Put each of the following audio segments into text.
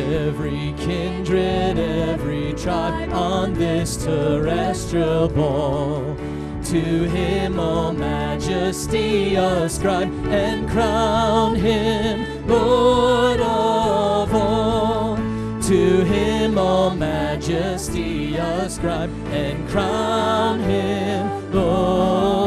every kindred, every tribe on this terrestrial ball. To him all majesty ascribe and crown him Lord of all. To him all majesty ascribe and crown him Lord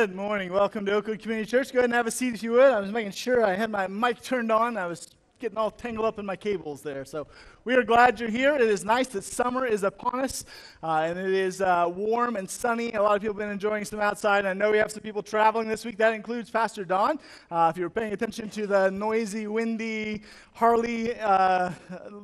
Good morning. Welcome to Oakwood Community Church. Go ahead and have a seat if you would. I was making sure I had my mic turned on. I was getting all tangled up in my cables there. So we are glad you're here. It is nice that summer is upon us, uh, and it is uh, warm and sunny. A lot of people have been enjoying some outside. I know we have some people traveling this week. That includes Pastor Don. Uh, if you were paying attention to the noisy, windy, Harley, uh,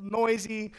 noisy,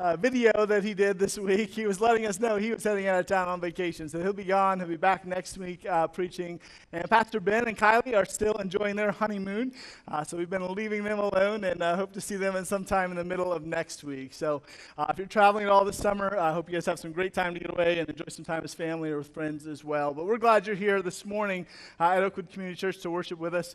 uh, video that he did this week, he was letting us know he was heading out of town on vacation. So he'll be gone. He'll be back next week uh, preaching. And Pastor Ben and Kylie are still enjoying their honeymoon. Uh, so we've been leaving them alone and uh, hope to see them in sometime in the middle of next week. So uh, if you're traveling all this summer, I hope you guys have some great time to get away and enjoy some time as family or with friends as well. But we're glad you're here this morning uh, at Oakwood Community Church to worship with us.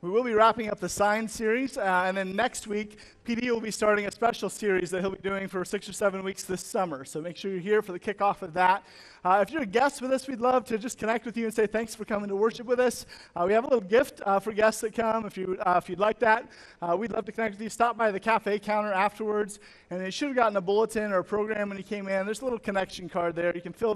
We will be wrapping up the sign series. and then next week, PD will be starting a special series that he'll be doing for six seven weeks this summer. So make sure you're here for the kickoff of that. Uh, if you're a guest with us, we'd love to just connect with you and say thanks for coming to worship with us. Uh, we have a little gift uh, for guests that come. If, you, uh, if you'd like that, uh, we'd love to connect with you. Stop by the cafe counter afterwards, and you should have gotten a bulletin or a program when you came in. There's a little connection card there. You can fill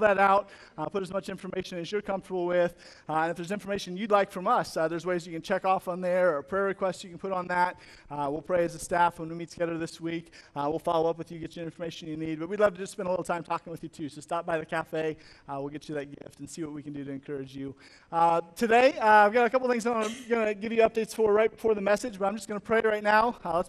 that out, put as much information as you're comfortable with. and if there's information you'd like from us, there's ways you can check off on there or prayer requests you can put on that. we'll pray as a staff when we meet together this week. we'll follow up with you, get you information you need. But we'd love to just spend a little time talking with you too. So stop by the cafe. We'll get you that gift and see what we can do to encourage you. Uh, today, uh, I've got a couple things I'm going to give you updates for right before the message, but I'm just going to pray right now. Uh, let's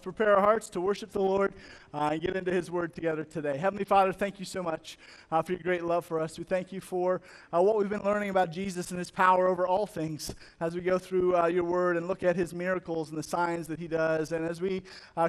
prepare our hearts to worship the Lord uh, and get into His Word together today. Heavenly Father, thank you so much uh, for your great love for us. We thank you for uh, what we've been learning about Jesus and His power over all things as we go through your Word and look at His miracles and the signs that He does. And as we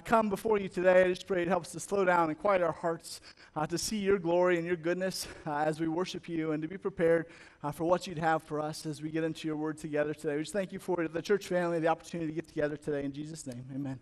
come before you today, I just pray it helps to slow down and quiet our hearts to see your glory and your goodness as we worship you and to be prepared uh, for what you'd have for us as we get into your word together today. We just thank you for the church family, the opportunity to get together today. In Jesus' name, amen.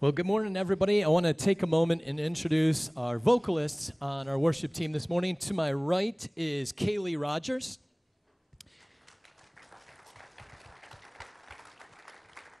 Well, good morning, everybody. I want to take a moment and introduce our vocalists on our worship team this morning. To my right is Kaylee Rogers.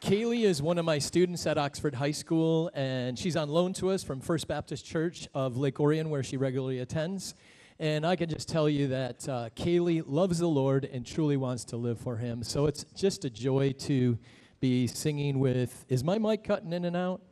Kaylee is one of my students at Oxford High School, and she's on loan to us from First Baptist Church of Lake Orion, where she regularly attends. And I can just tell you that uh, Kaylee loves the Lord and truly wants to live for Him. So it's just a joy to be singing with. Is my mic cutting in and out?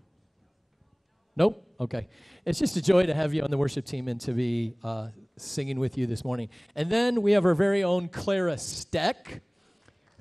Nope? Okay. It's just a joy to have you on the worship team and to be uh, singing with you this morning. And then we have our very own Clara Steck,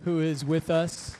who is with us.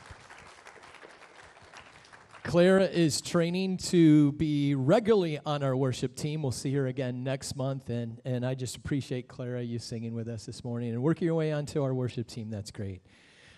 Clara is training to be regularly on our worship team. We'll see her again next month, and, and I just appreciate Clara you singing with us this morning and working your way onto our worship team. That's great.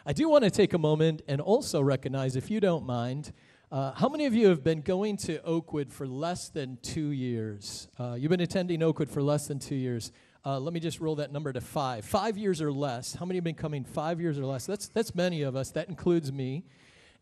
I do want to take a moment and also recognize, if you don't mind, uh, how many of you have been going to Oakwood for less than two years? Uh, you've been attending Oakwood for less than two years. Uh, let me just roll that number to five. Five years or less. How many have been coming five years or less? That's, that's many of us. That includes me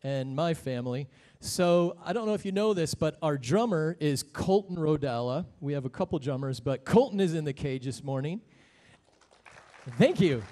and my family. So I don't know if you know this, but our drummer is Colton Rodella. We have a couple drummers, but Colton is in the cage this morning. Thank you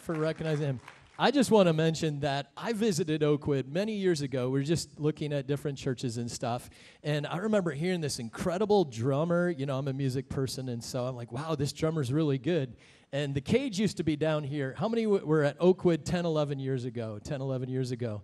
for recognizing him. I just want to mention that I visited Oakwood many years ago. We were just looking at different churches and stuff. And I remember hearing this incredible drummer. You know, I'm a music person, and so I'm like, wow, this drummer's really good. And the cage used to be down here. How many were at Oakwood 10, 11 years ago? 10, 11 years ago.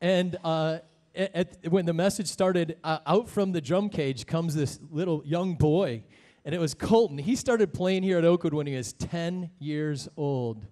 And uh, at, when the message started, uh, out from the drum cage comes this little young boy, and it was Colton. He started playing here at Oakwood when he was 10 years old.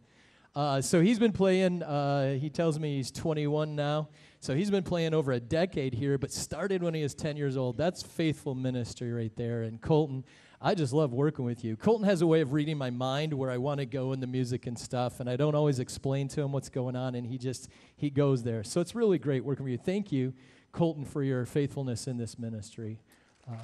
Uh, so he's been playing, uh, he tells me he's 21 now. So he's been playing over a decade here, but started when he was 10 years old. That's faithful ministry right there. And Colton, I just love working with you. Colton has a way of reading my mind where I want to go in the music and stuff, and I don't always explain to him what's going on, and he just he goes there. So it's really great working with you. Thank you, Colton, for your faithfulness in this ministry. Um,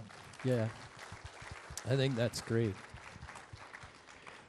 yeah, I think that's great.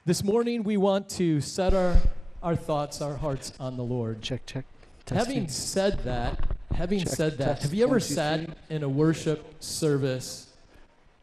This morning we want to set our our thoughts, our hearts on the Lord. Check, check. Having said that, having Check, said that, test, have you ever one, two, sat in a worship service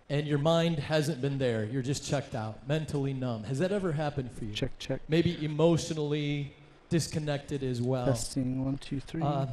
and your mind hasn't been there? You're just checked out, mentally numb. Has that ever happened for you? Check, check. Maybe emotionally disconnected as well. Testing. One, two, three. Uh,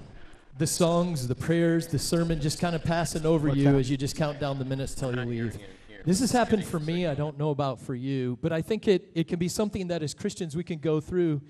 the songs, the prayers, the sermon just kind of passing over What's you that? as you just count down the minutes till you leave. This has happened for me. I don't know about for you, but I think it, it can be something that as Christians we can go through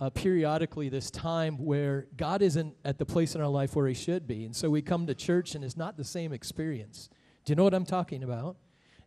uh, periodically this time where God isn't at the place in our life where He should be. And so we come to church and it's not the same experience. Do you know what I'm talking about?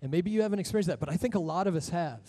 And maybe you haven't experienced that, but I think a lot of us have.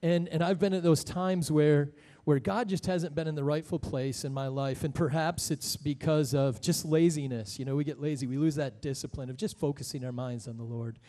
And, and I've been at those times where, where God just hasn't been in the rightful place in my life. And perhaps it's because of just laziness. You know, we get lazy, we lose that discipline of just focusing our minds on the Lord.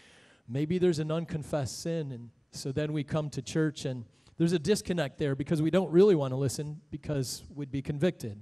Maybe there's an unconfessed sin, and so then we come to church and there's a disconnect there because we don't really want to listen because we'd be convicted.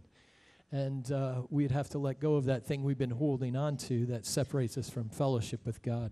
And uh, we'd have to let go of that thing we've been holding on to that separates us from fellowship with God.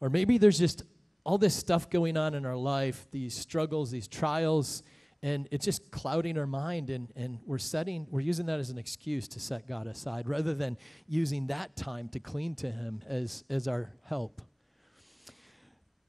Or maybe there's just all this stuff going on in our life, these struggles, these trials, and it's just clouding our mind and, and we're setting we're using that as an excuse to set God aside rather than using that time to cling to him as, as our help.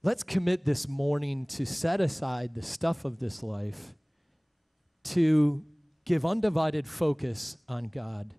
Let's commit this morning to set aside the stuff of this life, to give undivided focus on God,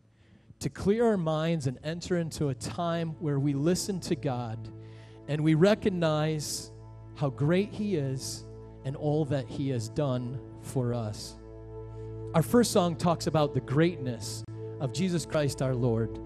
to clear our minds and enter into a time where we listen to God and we recognize how great He is and all that He has done for us. Our first song talks about the greatness of Jesus Christ our Lord.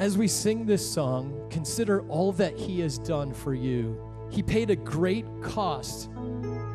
As we sing this song, consider all that He has done for you. He paid a great cost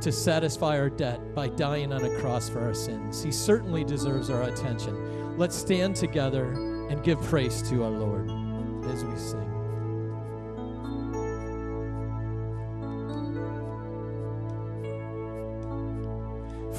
to satisfy our debt by dying on a cross for our sins. He certainly deserves our attention. Let's stand together and give praise to our Lord as we sing.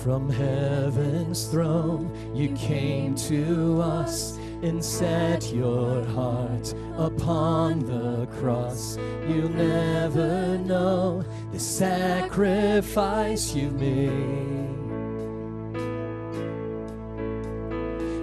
From heaven's throne, you came to us and set your heart upon the cross. You'll never know the sacrifice you made.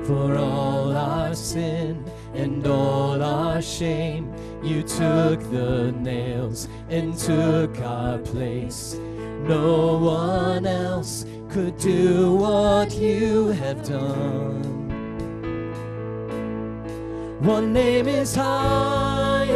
For all our sin and all our shame, you took the nails and took our place. No one else could do what you have done. One name is higher,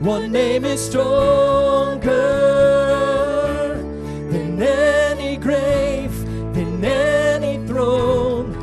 one name is stronger than any grave, than any throne.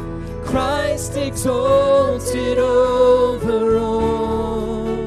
Christ exalted over all.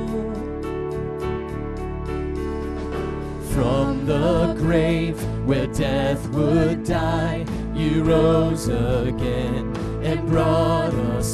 From the grave where death would die, you rose again and brought us.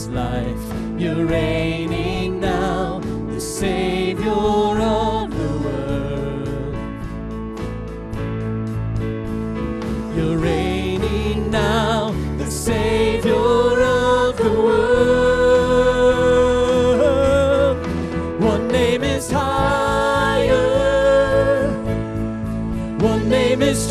You're reigning now, the Savior of the world. You're reigning now, the Savior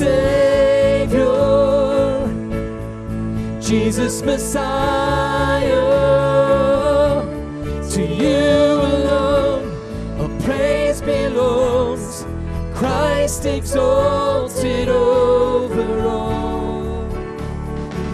Savior. Jesus Messiah, to you alone a praise belongs. Christ exalted over all.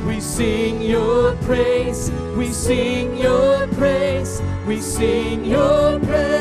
We sing your praise, we sing your praise, we sing your praise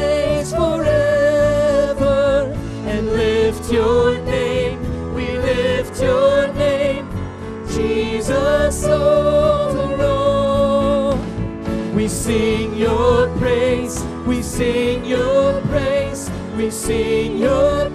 We sing your praise, we sing your praise, we sing your praise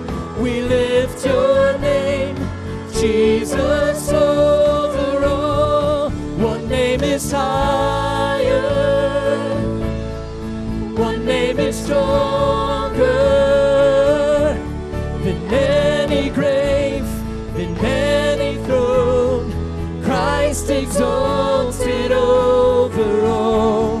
Christ exalted over all,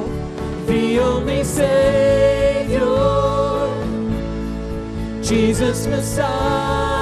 the only Savior, Jesus Messiah.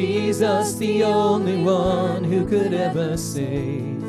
Jesus, the only one who could ever save.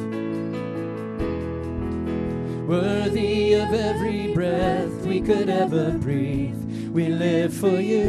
Worthy of every breath we could ever breathe. We live for you.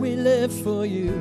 We live for you.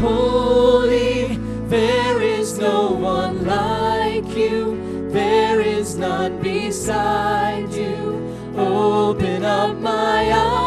Holy, there is no one like you. There is none beside you. Open up my eyes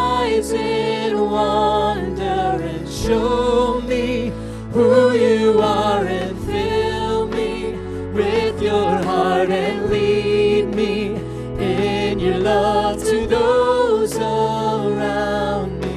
wonder and show me who you are and fill me with your heart and lead me in your love to those around me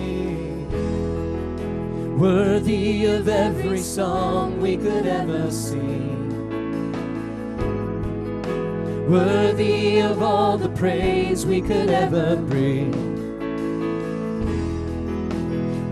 worthy of every song we could ever sing. Worthy of all the praise we could ever bring.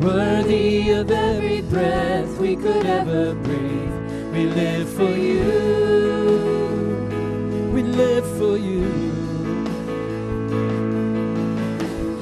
Worthy of every breath we could ever breathe. We live for you. We live for you.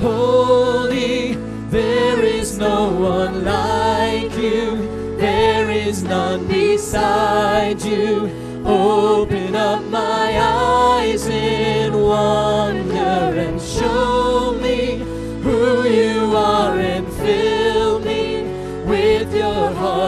Holy, there is no one like you. There is none beside you. Open up my eyes in wonder and show me who you are and fill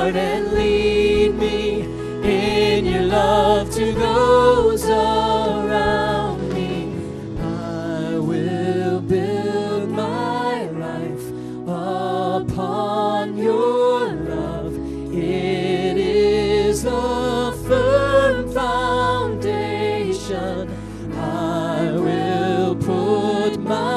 heart and lead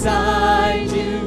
beside you.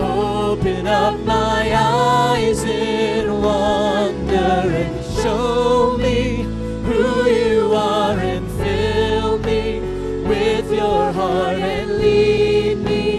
Open up my eyes in wonder and show me who you are and fill me with your heart and lead me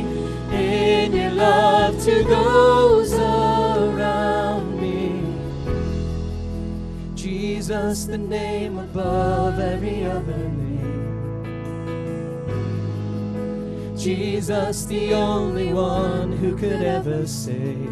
in your love to those around me. Jesus, the name above every other Jesus, the only one who could ever save.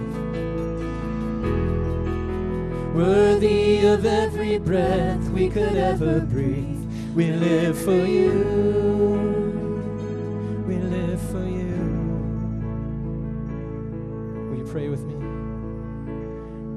Worthy of every breath we could ever breathe. We live for you. We live for you. Will you pray with me?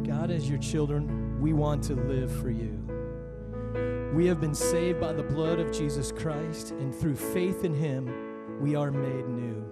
God, as your children, we want to live for you. We have been saved by the blood of Jesus Christ, and through faith in him, we are made new.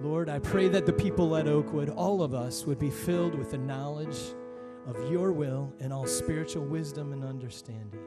Lord, I pray that the people at Oakwood, all of us, would be filled with the knowledge of your will and all spiritual wisdom and understanding,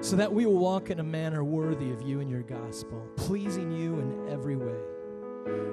so that we will walk in a manner worthy of you and your gospel, pleasing you in every way.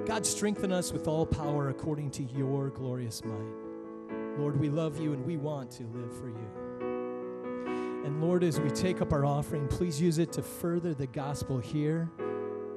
God, strengthen us with all power according to your glorious might. Lord, we love you and we want to live for you. And Lord, as we take up our offering, please use it to further the gospel here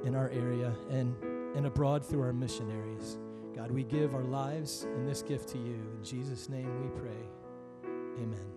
in our area and, and abroad through our missionaries. God, we give our lives and this gift to you. In Jesus' name we pray. Amen.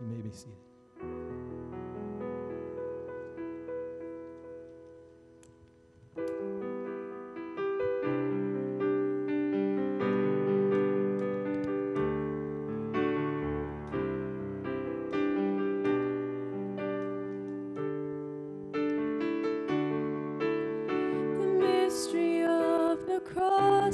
You may be seated.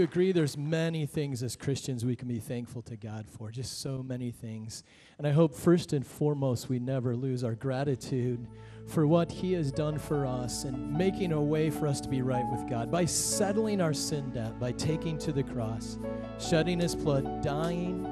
You agree there's many things as Christians we can be thankful to God for? Just so many things. And I hope first and foremost we never lose our gratitude for what He has done for us and making a way for us to be right with God by settling our sin debt, by taking to the cross, shedding His blood, dying,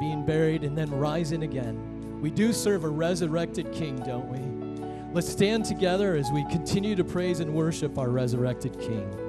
being buried, and then rising again. We do serve a resurrected King, don't we? Let's stand together as we continue to praise and worship our resurrected King.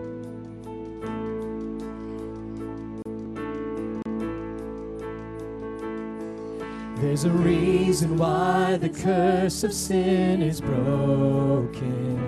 There's a reason why the curse of sin is broken.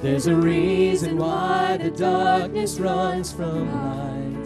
There's a reason why the darkness runs from light.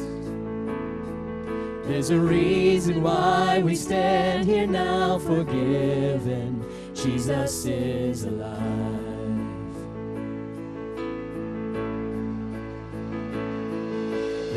There's a reason why we stand here now forgiven. Jesus is alive.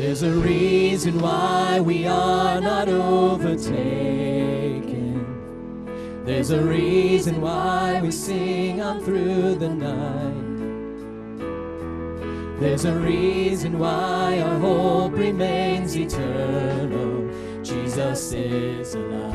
There's a reason why we are not overtaken. There's a reason why we sing on through the night. There's a reason why our hope remains eternal. Jesus is alive.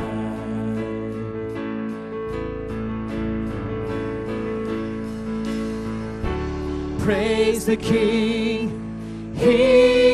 Praise the King. He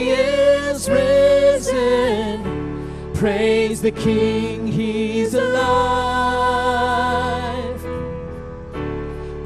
is risen. Praise the King, He's alive.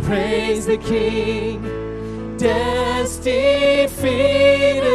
Praise the King, death's defeated.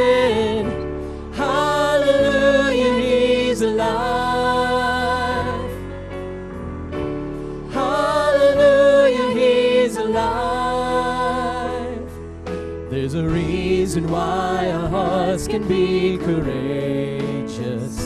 Reason why our hearts can be courageous.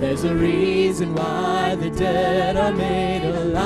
There's a reason why the dead are made alive.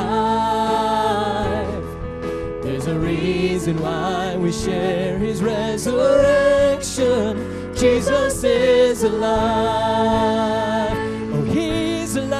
There's a reason why we share his resurrection. Jesus is alive. Oh, he's alive.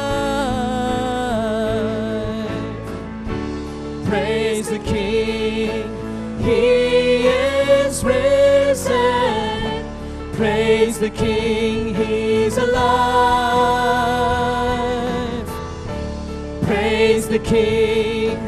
Praise the King. He the King. He's alive. Praise the King.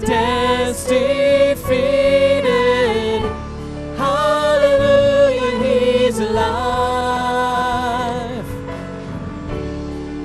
Death's defeated. Hallelujah. He's alive.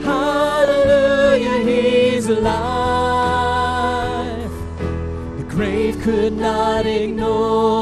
Hallelujah. He's alive. The grave could not ignore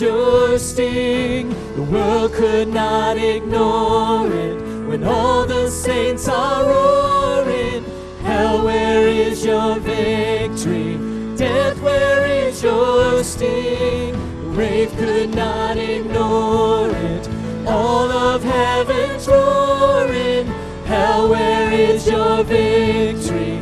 your sting? The world could not ignore it when all the saints are roaring. Hell, where is your victory? Death, where is your sting? Grave could not ignore it. All of heaven's roaring. Hell, where is your victory?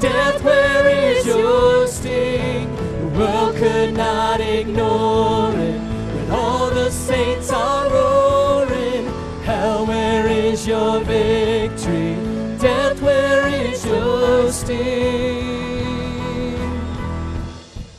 Death, where is your sting? The world could not ignore it. When all the saints are roaring. Hell, where is your victory? Death, where is your sting?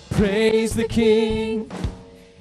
Praise the King.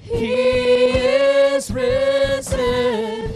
He is risen.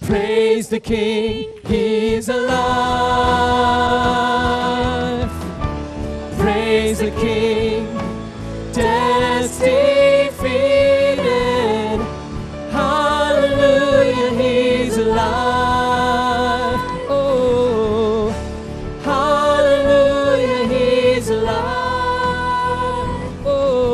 Praise the King. He's alive. Praise the King.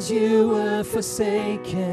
Because you were forsaken.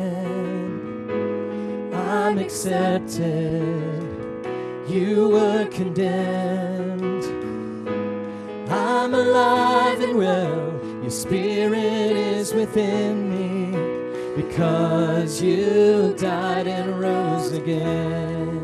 I'm accepted. You were condemned. I'm alive and well. Your spirit is within me because you died and rose again.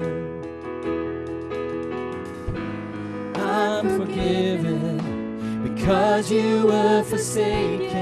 I'm forgiven because you were forsaken.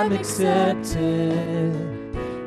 I'm accepted.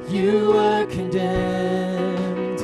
You were condemned.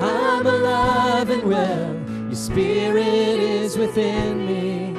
I'm alive and well. Your spirit is within me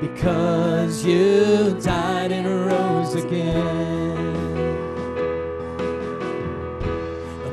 because you died and rose again.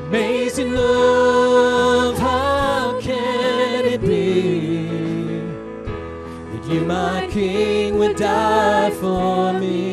Amazing love, how can it be that you, my King, would die for me?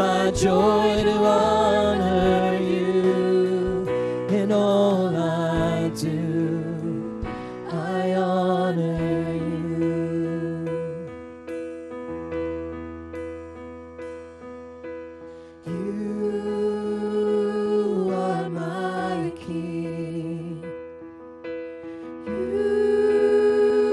My joy to honor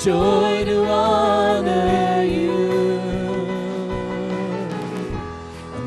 joy to honor you.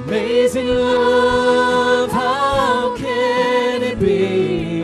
Amazing love, how can it be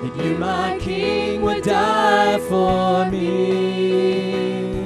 that you, my King, would die for me?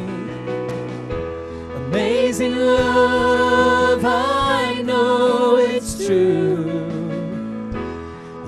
Amazing love, I know it's true.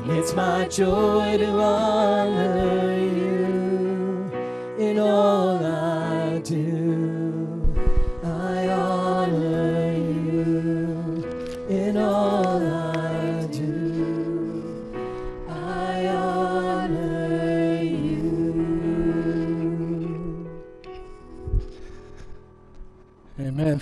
And it's my joy to honor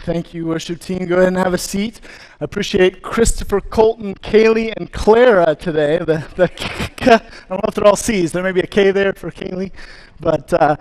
Thank you, worship team. Go ahead and have a seat. I appreciate Christopher, Colton, Kaylee, and Clara today. The, the I don't know if they're all C's. There may be a K there for Kaylee. But uh,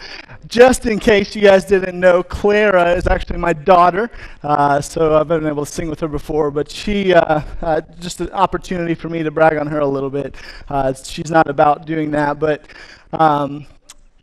just in case you guys didn't know, Clara is actually my daughter. Uh, so I've been able to sing with her before, but she, uh, uh, just an opportunity for me to brag on her a little bit. Uh, she's not about doing that, but um,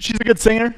she's a good singer.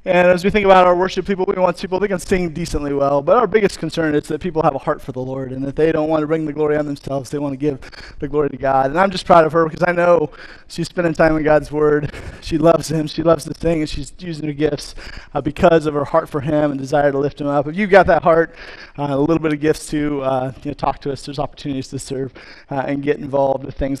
And as we think about our worship people, we want people that can sing decently well. But our biggest concern is that people have a heart for the Lord and that they don't want to bring the glory on themselves. They want to give the glory to God. And I'm just proud of her because I know she's spending time in God's Word. She loves Him. She loves to sing, and she's using her gifts uh, because of her heart for Him and desire to lift Him up. If you've got that heart, uh, a little bit of gifts to uh, you know, talk to us. There's opportunities to serve uh, and get involved with things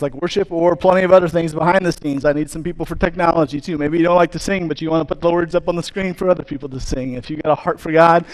like worship or plenty of other things behind the scenes. I need some people for technology too. Maybe you don't like to sing, but you want to put the words up on the screen for other people to sing. If you've got a heart for God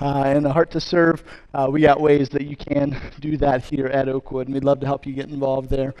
uh, and a heart to serve, uh, we got ways that you can do that here at Oakwood, and we'd love to help you get involved there.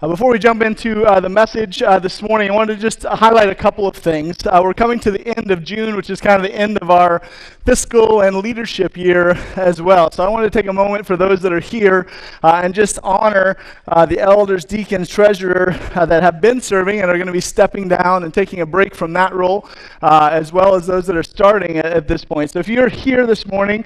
Uh, before we jump into uh, the message uh, this morning, I wanted to just highlight a couple of things. Uh, we're coming to the end of June, which is kind of the end of our fiscal and leadership year as well. So I wanted to take a moment for those that are here uh, and just honor uh, the elders, deacons, treasurer that have been serving and are going to be stepping down and taking a break from that role, as well as those that are starting at, at, this point. So if you're here this morning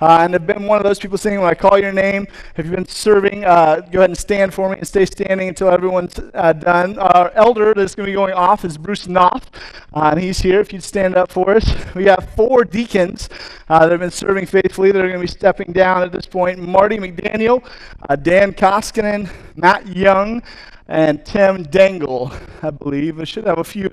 and have been one of those people saying, when I call your name, if you've been serving, go ahead and stand for me and stay standing until everyone's uh, done. Our elder that's going to be going off is Bruce Knopf, uh, and he's here. If you'd stand up for us. We got four deacons uh, that have been serving faithfully that are going to be stepping down at this point. Marty McDaniel, uh, Dan Koskinen, Matt Young, and Tim Dangle, I believe. I should have a few of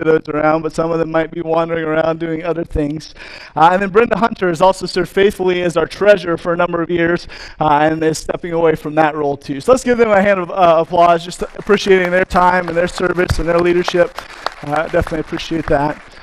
those around, but some of them might be wandering around doing other things. Uh, and then Brenda Hunter has also served faithfully as our treasurer for a number of years uh, and is stepping away from that role too. So let's give them a hand of uh, applause, just appreciating their time and their service and their leadership. Uh, definitely appreciate that.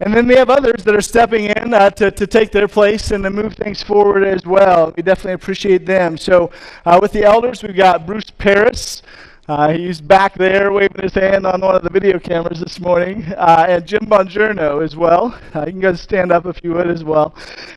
And then we have others that are stepping in uh, to, to take their place and to move things forward as well. We definitely appreciate them. So, uh, with the elders, we've got Bruce Paris. Uh, he's back there waving his hand on one of the video cameras this morning. Uh, and Jim Bongiorno as well. Uh, you can guys stand up if you would as well.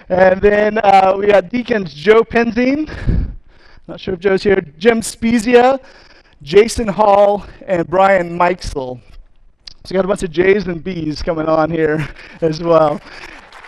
And then uh, we got Deacons Joe Penzine. Not sure if Joe's here. Jim Spezia, Jason Hall, and Brian Mikesel. So we got a bunch of J's and B's coming on here as well.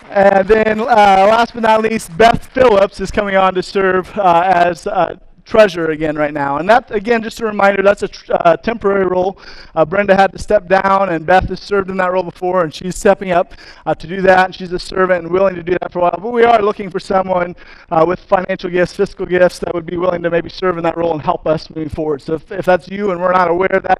And then uh, last but not least, Beth Phillips is coming on to serve uh, as uh, treasurer again right now. And that, again, just a reminder, that's a uh, temporary role. Uh, Brenda had to step down, and Beth has served in that role before, and she's stepping up uh, to do that. And she's a servant and willing to do that for a while. But we are looking for someone uh, with financial gifts, fiscal gifts, that would be willing to maybe serve in that role and help us moving forward. So if, if that's you and we're not aware of that,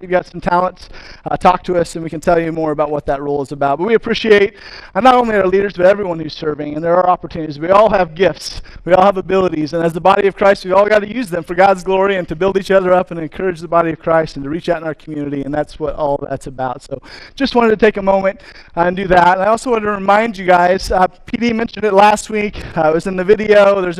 you've got some talents, uh, talk to us, and we can tell you more about what that role is about. But we appreciate uh, not only our leaders, but everyone who's serving. And there are opportunities. We all have gifts, we all have abilities. And as the body of Christ, we all got to use them for God's glory and to build each other up and encourage the body of Christ and to reach out in our community. And that's what all that's about. So just wanted to take a moment uh, and do that. And I also wanted to remind you guys, uh, PD mentioned it last week. Uh, it was in the video. There's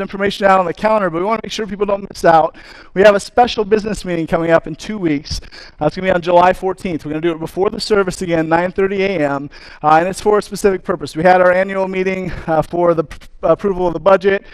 information out on the counter, but we want to make sure people don't miss out. We have a special business meeting coming up in two weeks. Uh, it's going to be on July 14th. We're going to do it before the service again, 9.30 a.m., uh, and it's for a specific purpose. We had our annual meeting for the pr- approval of the budget,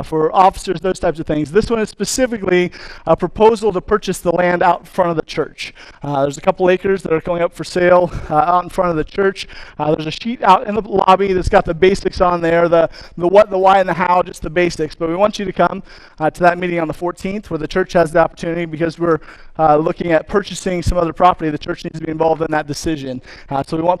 for officers, those types of things. This one is specifically a proposal to purchase the land out in front of the church. Uh, there's a couple acres that are going up for sale uh, out in front of the church. Uh, there's a sheet out in the lobby that's got the basics on there the, the what, the why, and the how, just the basics. But we want you to come uh, to that meeting on the 14th where the church has the opportunity because we're uh, looking at purchasing some other property. The church needs to be involved in that decision. Uh, so we want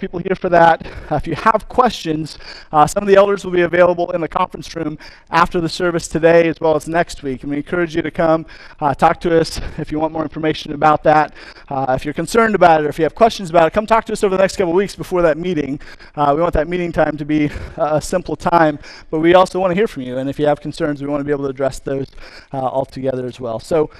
people here for that. if you have questions, some of the elders will be available in the conference room after the service today as well as next week. And we encourage you to come uh, talk to us if you want more information about that. Uh, if you're concerned about it or if you have questions about it, come talk to us over the next couple weeks before that meeting. Uh, we want that meeting time to be a simple time, but we also want to hear from you. And if you have concerns, we want to be able to address those uh, all together as well. So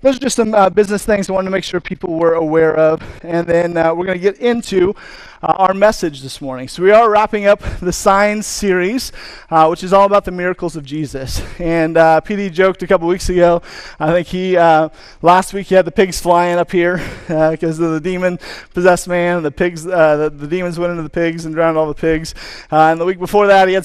those are just some uh, business things I wanted to make sure people were aware of. And then we're going to get into uh, our message this morning. So, we are wrapping up the Signs series, uh, which is all about the miracles of Jesus. And uh, PD joked a couple weeks ago, I think he, uh, last week, he had the pigs flying up here because uh, of the demon possessed man. The pigs, uh, the, the, demons went into the pigs and drowned all the pigs. and the week before that, he had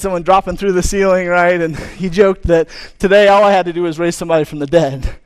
someone dropping through the ceiling, right? And he joked that today all I had to do was raise somebody from the dead.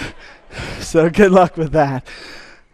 so, good luck with that.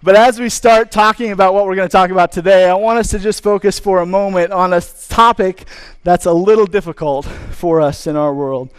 But as we start talking about what we're going to talk about today, I want us to just focus for a moment on a topic that's a little difficult for us in our world.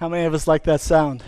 How many of us like that sound?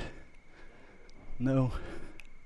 No.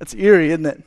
That's eerie, isn't it?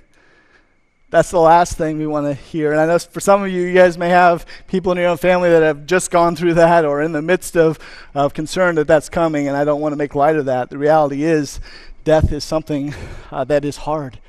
That's the last thing we want to hear. And I know for some of you, you guys may have people in your own family that have just gone through that or in the midst of, of concern that that's coming, and I don't want to make light of that. The reality is, death is something uh, that is hard.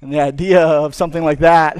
And the idea of something like that,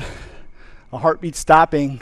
a heartbeat stopping,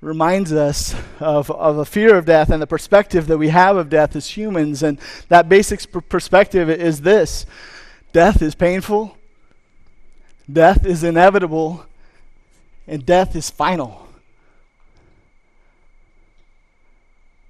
reminds us of, of a fear of death and the perspective that we have of death as humans. And that basic perspective is this death is painful, Death is inevitable, and death is final.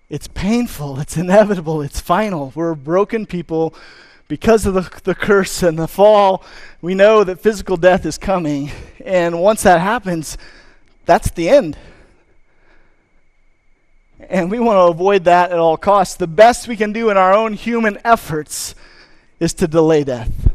It's painful, it's inevitable, it's final. We're broken people because of the, the curse and the fall. We know that physical death is coming. And once that happens, that's the end. And we want to avoid that at all costs. The best we can do in our own human efforts is to delay death.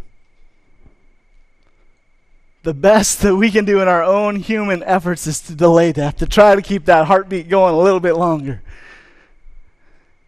The best that we can do in our own human efforts is to delay death, to try to keep that heartbeat going a little bit longer.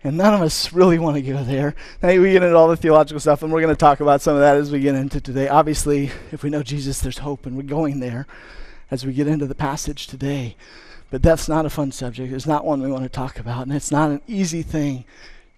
And none of us really want to go there. Now, we get into all the theological stuff, and we're going to talk about some of that as we get into today. Obviously, if we know Jesus, there's hope, and we're going there as we get into the passage today. But that's not a fun subject. It's not one we want to talk about, and it's not an easy thing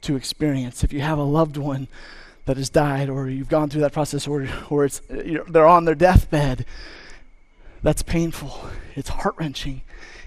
to experience. If you have a loved one that has died, or you've gone through that process, or, or it's, uh, they're on their deathbed, that's painful. It's heart wrenching.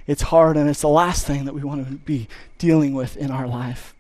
It's hard, and it's the last thing that we want to be dealing with in our life.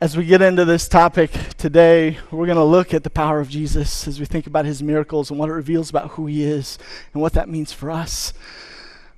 As we get into this topic today, we're going to look at the power of Jesus as we think about his miracles and what it reveals about who he is and what that means for us.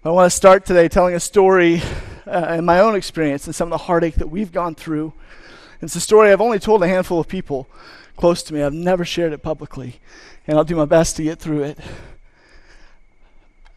I want to start today telling a story uh, in my own experience and some of the heartache that we've gone through. It's a story I've only told a handful of people close to me. I've never shared it publicly, and I'll do my best to get through it.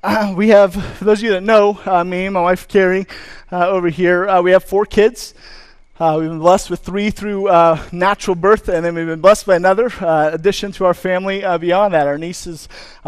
Uh, we have, for those of you that know uh, me, my wife Carrie, uh, over here, uh, we have four kids. Uh, we've been blessed with three through uh, natural birth, and then we've been blessed by another uh, addition to our family uh, beyond that. Our niece is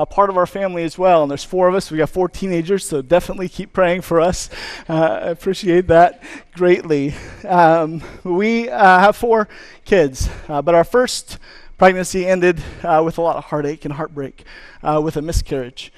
part of our family as well, and there's four of us. We got four teenagers, so definitely keep praying for us. Uh, I appreciate that greatly. Um, we uh, have four kids, but our first pregnancy ended with a lot of heartache and heartbreak with a miscarriage.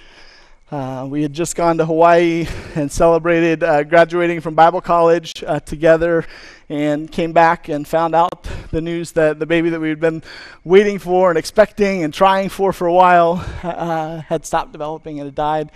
Uh, we had just gone to Hawaii and celebrated uh, graduating from Bible college uh, together and came back and found out the news that the baby that we had been waiting for and expecting and trying for for a while uh, had stopped developing and had died.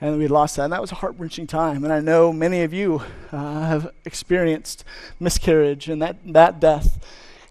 And we had lost that. And that was a heart wrenching time. And I know many of you uh, have experienced miscarriage and that, that death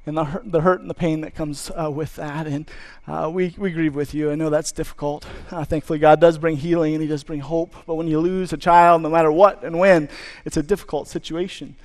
and the hurt, the hurt and the pain that comes uh, with that. And uh, we, we grieve with you. I know that's difficult. Uh, thankfully, God does bring healing and He does bring hope. But when you lose a child, no matter what and when, it's a difficult situation.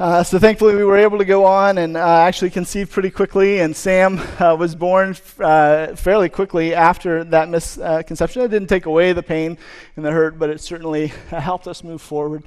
Uh, so thankfully, we were able to go on and uh, actually conceive pretty quickly. And Sam uh, was born uh, fairly quickly after that misconception. Uh, it didn't take away the pain and the hurt, but it certainly helped us move forward.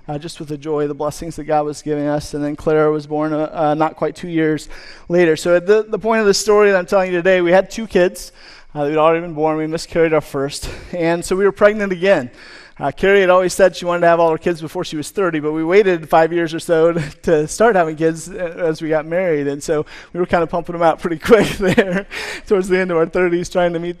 Uh, just with the joy, the blessings that God was giving us. And then Clara was born not quite two years later. So, at the, the point of the story that I'm telling you today, we had two kids. Uh, we'd already been born. We miscarried our first. And so we were pregnant again. Uh, Carrie had always said she wanted to have all her kids before she was 30, but we waited five years or so to, start having kids uh, as we got married. And so we were kind of pumping them out pretty quick there towards the end of our 30s, trying to meet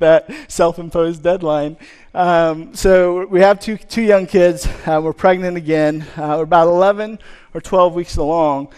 that self imposed deadline. Um, so we have two, two young kids. Uh, we're pregnant again. Uh, we're about 11 or 12 weeks along.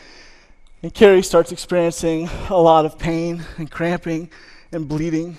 And Carrie starts experiencing a lot of pain and cramping and bleeding.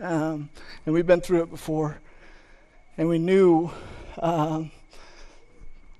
Um, and we've been through it before and we knew um,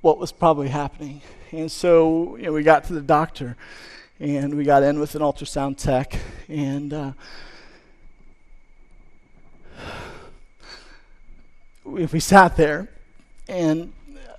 what was probably happening. And so you know, we got to the doctor, and we got in with an ultrasound tech, and uh, we, we sat there, and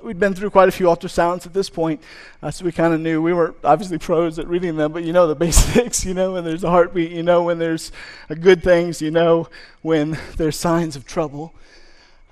we'd been through quite a few ultrasounds at this point, uh, so we kind of knew we were obviously pros at reading them, but you know the basics. You know when there's a heartbeat, you know when there's good things, you know when there's signs of trouble.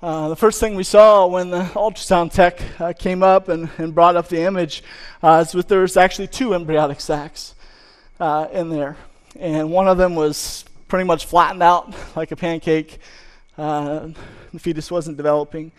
Uh, the first thing we saw when the ultrasound tech uh, came up and, and brought up the image uh, is that there was actually two embryonic sacs uh, in there. And one of them was pretty much flattened out like a pancake. Uh, the fetus wasn't developing.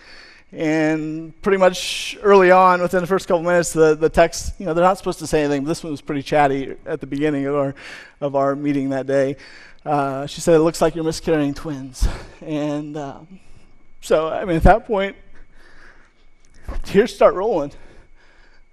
And pretty much early on, within the first couple minutes, the, the text, you know, they're not supposed to say anything, but this one was pretty chatty at the beginning of our, of our meeting that day. Uh, she said, It looks like you're miscarrying twins. And so, I mean, at that point, tears start rolling.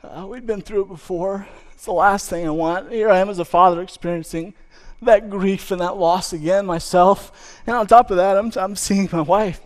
Uh, we'd been through it before. It's the last thing I want. Here I am as a father experiencing that grief and that loss again myself. And on top of that, I'm, I'm seeing my wife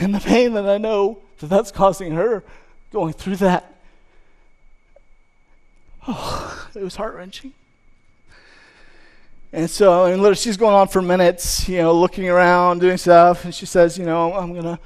and the pain that I know that that's causing her going through that. Oh, it was heart wrenching. And so, and she's going on for minutes, you know, looking around, doing stuff. And she says, you know, I'm going to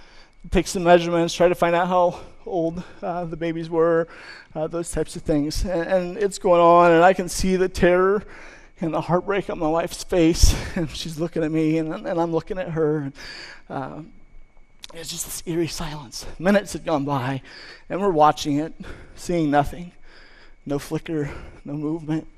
take some measurements, try to find out how old uh, the babies were, uh, those types of things. And, and, it's going on, and I can see the terror and the heartbreak on my wife's face. And she's looking at me, and, and I'm looking at her. And, uh, It's just this eerie silence. Minutes had gone by, and we're watching it, seeing nothing no flicker, no movement.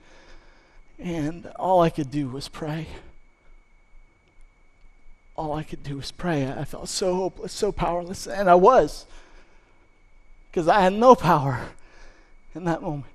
And all I could do was pray. All I could do was pray. I felt so hopeless, so powerless, and I was. Because I had no power in that moment.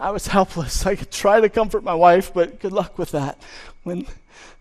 I was helpless. I could try to comfort my wife, but good luck with that. When,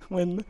when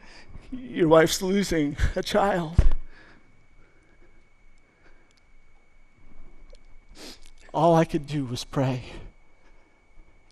your wife's losing a child, all I could do was pray.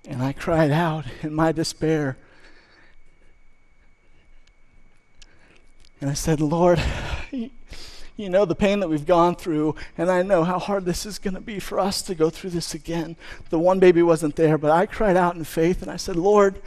And I cried out in my despair. And I said, Lord, you know the pain that we've gone through, and I know how hard this is going to be for us to go through this again. The one baby wasn't there, but I cried out in faith and I said, Lord,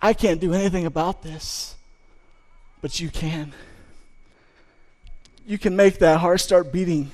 I can't do anything about this, but you can. You can make that heart start beating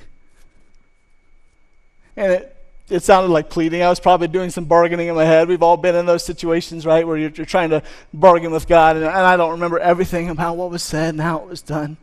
and it, it sounded like pleading. I was probably doing some bargaining in my head. We've all been in those situations, right, where you're, you're trying to bargain with God, and, and I don't remember everything about what was said and how it was done.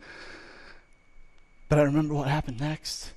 But I remember what happened next.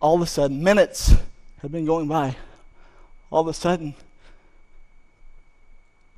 All of a sudden, minutes had been going by. All of a sudden,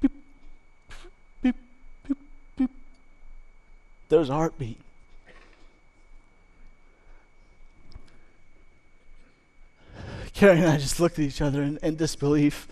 beep, beep, beep, beep, there was a heartbeat. Carrie and I just looked at each other in, in disbelief.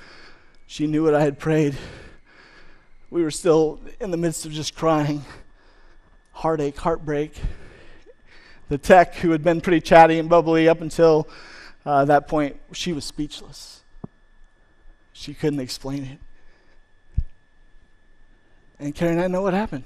She knew what I had prayed. We were still in the midst of just crying, heartache, heartbreak. The tech, who had been pretty chatty and bubbly up until uh, that point, she was speechless. She couldn't explain it. And Carrie and I know what happened.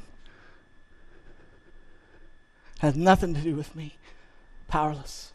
It Had nothing to do with me. Powerless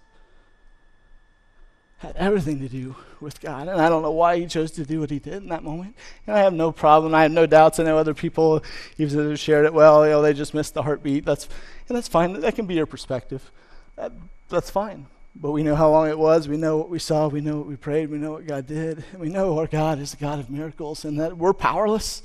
had everything to do with God. And I don't know why he chose to do what he did in that moment. And I have no problem. I have no doubts. I know other people, even though shared it well, you know, they just missed the heartbeat. That's, and that's fine. That can be your perspective. That, that's fine. But we know how long it was. We know what we saw. We know what we prayed. We know what God did. And we know our God is a God of miracles and that we're powerless.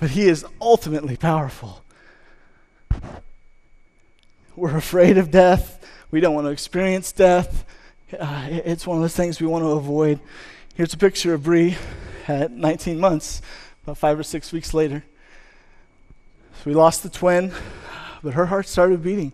But he is ultimately powerful. We're afraid of death. We don't want to experience death uh, it's one of those things we want to avoid. Here's a picture of Bree at 19 months, about five or six weeks later. So we lost the twin, but her heart started beating.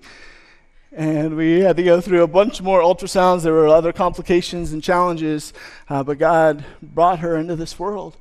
And we had to go through a bunch more ultrasounds. There were other complications and challenges, uh, but God brought her into this world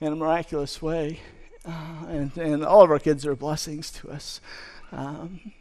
in a miraculous way. Uh, and, and all of our kids are blessings to us. Um,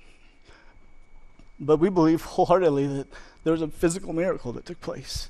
but we believe wholeheartedly that there was a physical miracle that took place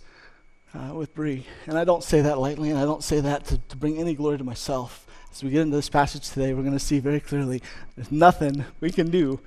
uh, with Bree. And I don't say that lightly, and I don't say that to, to bring any glory to myself. As we get into this passage today, we're going to see very clearly there's nothing we can do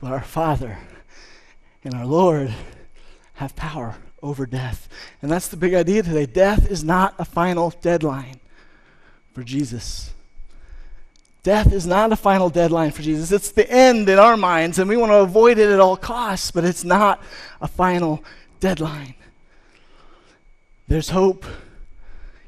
but our Father and our Lord have power over death. And that's the big idea today. Death is not a final deadline for Jesus. Death is not a final deadline for Jesus. It's the end in our minds, and we want to avoid it at all costs, but it's not a final deadline. There's hope.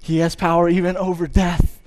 He has power even over death.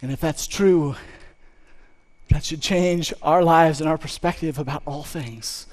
And if that's true, that should change our lives and our perspective about all things.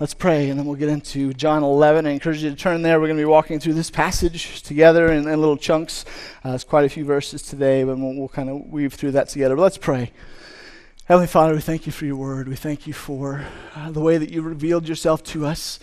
Let's pray, and then we'll get into John 11. I encourage you to turn there. We're going to be walking through this passage together in, in little chunks. Uh, it's quite a few verses today, but we'll, we'll kind of weave through that together. But let's pray. Heavenly Father, we thank you for your word. We thank you for uh, the way that you revealed yourself to us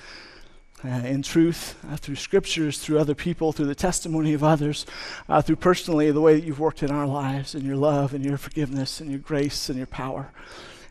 uh, in truth, uh, through scriptures, through other people, through the testimony of others, uh, through personally the way that you've worked in our lives, and your love, and your forgiveness, and your grace, and your power.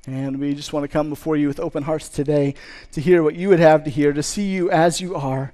And we just want to come before you with open hearts today to hear what you would have to hear, to see you as you are,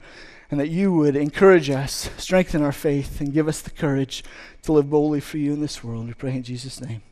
and that you would encourage us, strengthen our faith, and give us the courage to live boldly for you in this world. We pray in Jesus' name.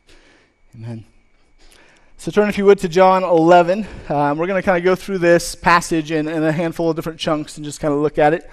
Amen. So turn, if you would, to John 11. Um, we're going to kind of go through this passage in, in, a handful of different chunks and just kind of look at it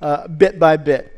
uh, bit by bit.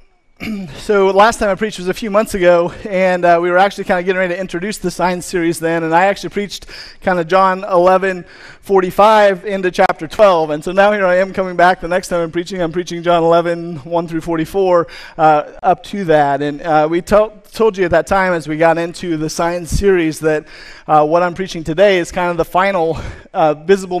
So, last time I preached was a few months ago, and uh, we were actually kind of getting ready to introduce the sign series then. And I actually preached kind of John 11, 45 into chapter 12. And so now here I am coming back. The next time I'm preaching, I'm preaching John 11, 1 through 44, uh, up to that. And uh, we to- told you at that time as we got into the sign series that uh, what I'm preaching today is kind of the final uh, visible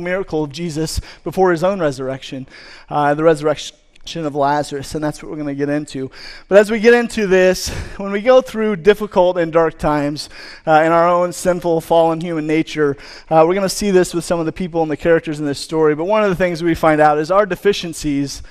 miracle of Jesus before his own resurrection, uh, the resurrection of Lazarus, and that's what we're going to get into. But as we get into this, when we go through difficult and dark times uh, in our own sinful, fallen human nature, uh, we're going to see this with some of the people and the characters in this story. But one of the things we find out is our deficiencies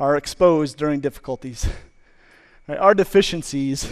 are exposed during difficulties. Right? Our deficiencies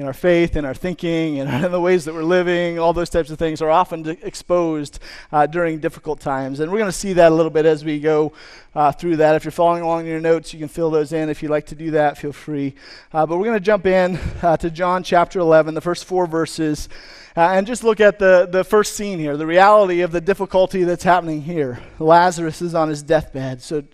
in our faith, in our thinking, and in the ways that we're living, all those types of things are often exposed uh, during difficult times. And we're going to see that a little bit as we go uh, through that. If you're following along in your notes, you can fill those in. If you'd like to do that, feel free. Uh, but we're going to jump in uh, to John chapter 11, the first four verses, uh, and just look at the, the first scene here, the reality of the difficulty that's happening here. Lazarus is on his deathbed. So,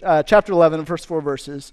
uh, chapter 11, the first four verses.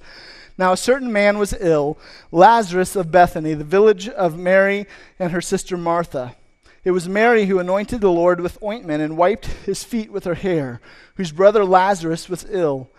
Now, a certain man was ill, Lazarus of Bethany, the village of Mary and her sister Martha. It was Mary who anointed the Lord with ointment and wiped his feet with her hair, whose brother Lazarus was ill.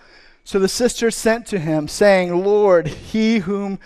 So the sisters sent to him, saying, Lord, he whom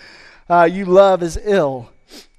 uh, you love is ill.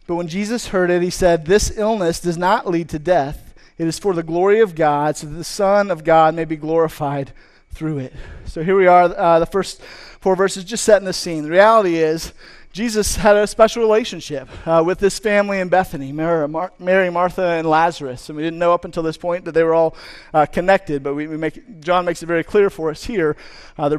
But when Jesus heard it, he said, This illness does not lead to death. It is for the glory of God, so that the Son of God may be glorified through it. So here we are, uh, the first four verses, just setting the scene. The reality is, Jesus had a special relationship uh, with this family in Bethany Mary, Mar- Mary, Martha, and Lazarus. And we didn't know up until this point that they were all uh, connected, but we, we, make, John makes it very clear for us here. Uh, they're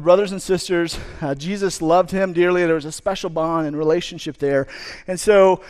brothers and sisters. Uh, Jesus loved him dearly. There was a special bond and relationship there. And so,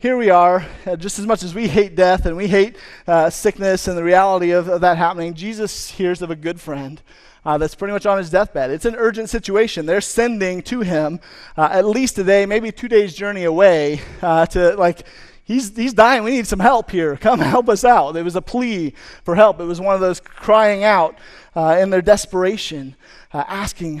here we are, uh, just as much as we hate death and we hate uh, sickness and the reality of, of, that happening, Jesus hears of a good friend uh, that's pretty much on his deathbed. It's an urgent situation. They're sending to him uh, at least a day, maybe two days' journey away uh, to, like, he's, he's dying. We need some help here. Come help us out. It was a plea for help. It was one of those crying out uh, in their desperation uh, asking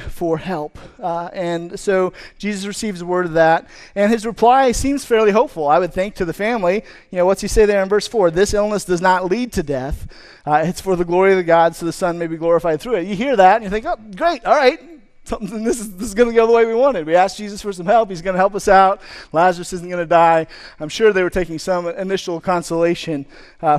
for help. Uh, and so Jesus receives word of that. And his reply seems fairly hopeful, I would think, to the family. You know, what's he say there in verse 4? This illness does not lead to death. Uh, it's for the glory of the God, so the Son may be glorified through it. You hear that, and you think, oh, great, all right, something this is, this is going to go the way we wanted. We asked Jesus for some help. He's going to help us out. Lazarus isn't going to die. I'm sure they were taking some initial consolation uh,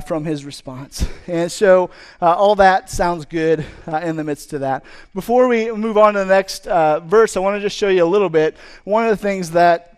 from his response. And so uh, all that sounds good uh, in the midst of that. Before we move on to the next uh, verse, I want to just show you a little bit. One of the things that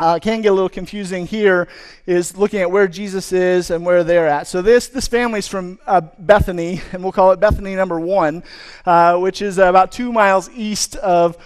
uh, can get a little confusing here is looking at where Jesus is and where they're at. So this this family's from uh, Bethany, and we'll call it Bethany number one, uh, which is about two miles east of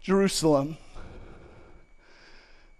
Jerusalem.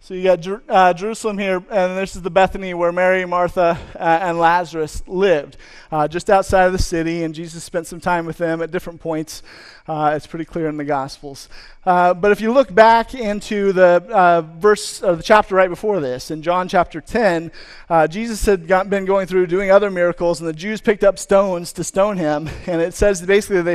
So you got Jer- uh, Jerusalem here, and this is the Bethany where Mary, Martha, uh, and Lazarus lived, uh, just outside of the city. And Jesus spent some time with them at different points. Uh, it's pretty clear in the Gospels. Uh, but if you look back into the uh, verse of the chapter right before this, in John chapter 10, uh, Jesus had got, been going through doing other miracles, and the Jews picked up stones to stone him. And it says basically they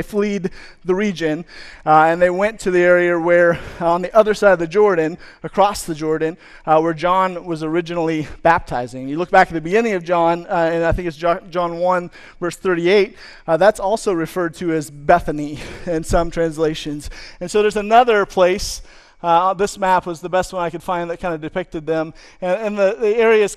fled the region, uh, and they went to the area where, on the other side of the Jordan, across the Jordan, uh, where John was originally baptizing. You look back at the beginning of John, and I think it's John 1, verse 38, that's also referred to as Bethany in some translations. And so there's another place. Uh, this map was the best one I could find that kind of depicted them. And, and the, the, area is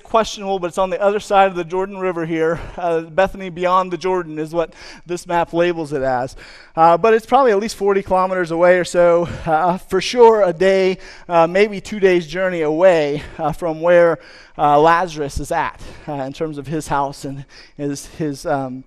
questionable, but it's on the other side of the Jordan River here. Uh, Bethany beyond the Jordan is what this map labels it as. Uh, but it's probably at least 40 kilometers away or so. Uh, for sure, a day, uh, maybe two days' journey away uh, from where Lazarus is at in terms of his house and his, his um,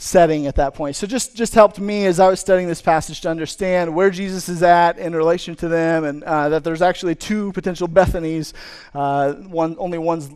setting at that point. So just just helped me as I was studying this passage to understand where Jesus is at in relation to them, and uh, that there's actually two potential Bethanies. Uh, one only one's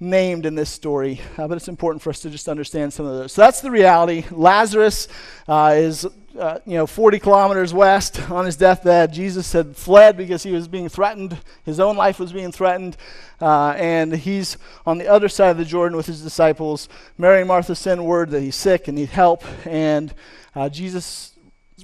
named in this story, uh, but it's important for us to just understand some of those. So that's the reality. Lazarus uh, is uh, you know, 40 kilometers west on his deathbed. Jesus had fled because he was being threatened. His own life was being threatened. Uh, and he's on the other side of the Jordan with his disciples. Mary and Martha send word that he's sick and need help. And uh, Jesus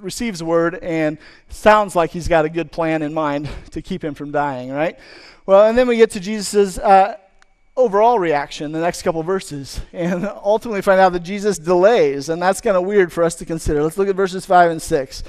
receives word and sounds like he's got a good plan in mind to keep him from dying, right? Well, and then we get to Jesus' uh, overall reaction, the next couple verses, and ultimately find out that Jesus delays, and that's kind of weird for us to consider. Let's look at verses 5 and 6.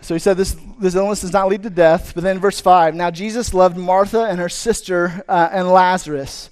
So he said, this, this illness does not lead to death. But then, verse 5 Now Jesus loved Martha and her sister uh, and Lazarus.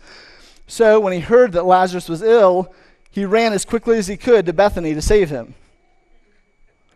So when he heard that Lazarus was ill, he ran as quickly as he could to Bethany to save him.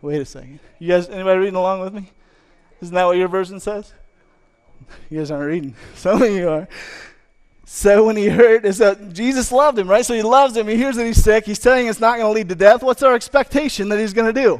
Wait a second. You guys, anybody reading along with me? Isn't that what your version says? You guys aren't reading. Some of you are. So when he heard, is that Jesus loved him, right? So he loves him. He hears that he's sick. He's telling it's not going to lead to death. What's our expectation that he's going to do?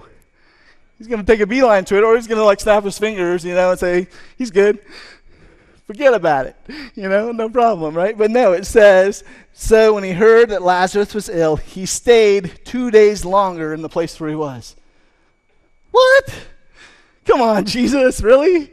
He's going to take a beeline to it, or he's going to like snap his fingers, you know, and say, he's good. Forget about it. You know, no problem, right? But no, it says, so when he heard that Lazarus was ill, he stayed two days longer in the place where he was. What? Come on, Jesus, really?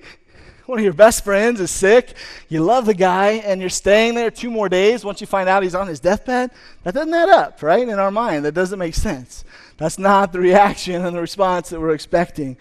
One of your best friends is sick. You love the guy, and you're staying there two more days once you find out he's on his deathbed? That doesn't add up, right? In our mind, that doesn't make sense. That's not the reaction and the response that we're expecting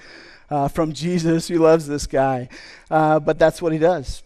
uh, from Jesus who loves this guy. Uh, but that's what he does.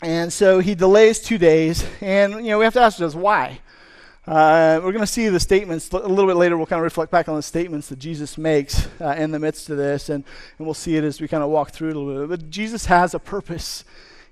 And so he delays two days, and you know we have to ask ourselves why. Uh, we're going to see the statements a little bit later. We'll kind of reflect back on the statements that Jesus makes uh, in the midst of this, and, and we'll see it as we kind of walk through it a little bit. But Jesus has a purpose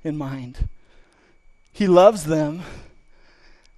in mind. He loves them,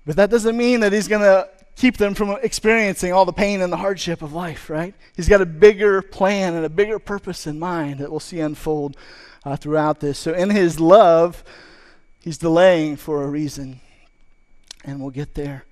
but that doesn't mean that he's going to keep them from experiencing all the pain and the hardship of life, right? He's got a bigger plan and a bigger purpose in mind that we'll see unfold uh, throughout this. So, in his love, he's delaying for a reason, and we'll get there.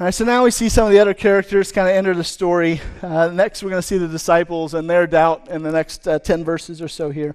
All right, so now we see some of the other characters kind of enter the story. Uh, next, we're going to see the disciples and their doubt in the next uh, 10 verses or so here.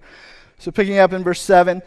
So, picking up in verse 7.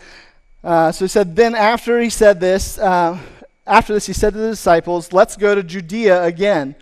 Uh, so he said, Then after he said this, uh, after this, he said to the disciples, Let's go to Judea again.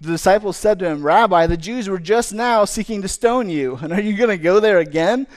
The disciples said to him, Rabbi, the Jews were just now seeking to stone you, and are you going to go there again?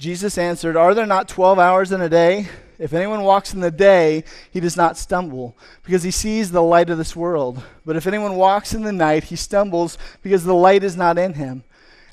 Jesus answered, Are there not 12 hours in a day? If anyone walks in the day, he does not stumble, because he sees the light of this world. But if anyone walks in the night, he stumbles, because the light is not in him.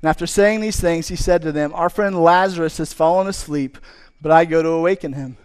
And after saying these things, he said to them, Our friend Lazarus has fallen asleep, but I go to awaken him.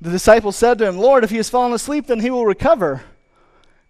The disciples said to him, Lord, if he has fallen asleep, then he will recover.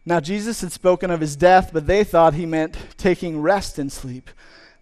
Now Jesus had spoken of his death, but they thought he meant taking rest in sleep.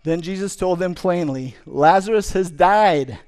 Then Jesus told them plainly, Lazarus has died.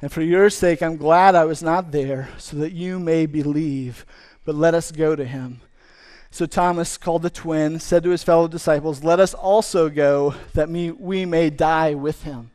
And for your sake, I'm glad I was not there, so that you may believe. But let us go to him. So Thomas, called the twin, said to his fellow disciples, Let us also go, that we may die with him.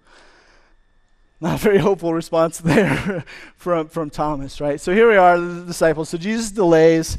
Not a very hopeful response there from, from Thomas, right? So here we are, the disciples. So Jesus delays.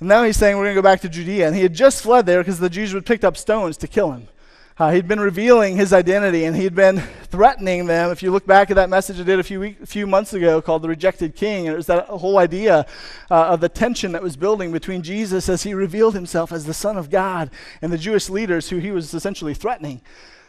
And now he's saying we're going to go back to Judea. And he had just fled there because the Jews had picked up stones to kill him. Uh, he'd been revealing his identity and he'd been threatening them. If you look back at that message I did a few, week, a few months ago called The Rejected King, and it was that whole idea uh, of the tension that was building between Jesus as he revealed himself as the Son of God and the Jewish leaders who he was essentially threatening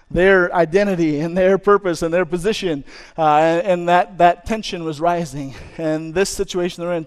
their identity and their purpose and their position. Uh, and, and, that, that tension was rising. And this situation they're in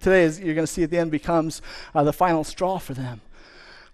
today, as you're going to see at the end, becomes uh, the final straw for them.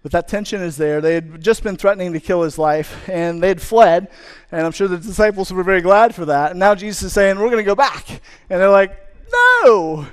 But that tension is there. They had just been threatening to kill his life, and they'd fled. And I'm sure the disciples were very glad for that. And now Jesus is saying, We're going to go back. And they're like, No,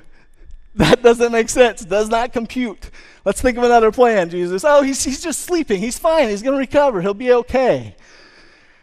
that doesn't make sense. Does not compute. Let's think of another plan, Jesus. Oh, he's, he's just sleeping. He's fine. He's going to recover. He'll be okay.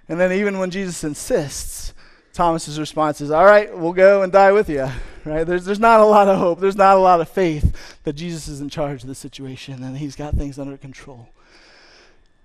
And then even when Jesus insists, Thomas's response is, "All right, we'll go and die with you." Right? There's there's not a lot of hope. There's not a lot of faith that Jesus is in charge of the situation and he's got things under control.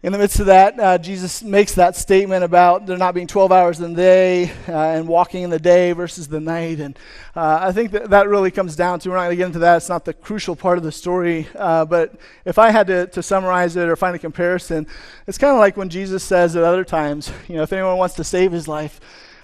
In the midst of that, uh, Jesus makes that statement about there not being 12 hours in the day uh, and walking in the day versus the night. And uh, I think that that really comes down to, we're not going to get into that, it's not the crucial part of the story. Uh, but if I had to, to summarize it or find a comparison, it's kind of like when Jesus says at other times, you know, if anyone wants to save his life,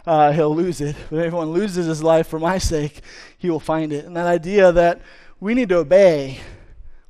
uh, he'll lose it. But if anyone loses his life for my sake, he will find it. And that idea that we need to obey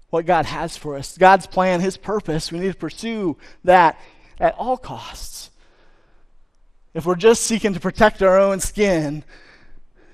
what God has for us. God's plan, His purpose, we need to pursue that at all costs. If we're just seeking to protect our own skin,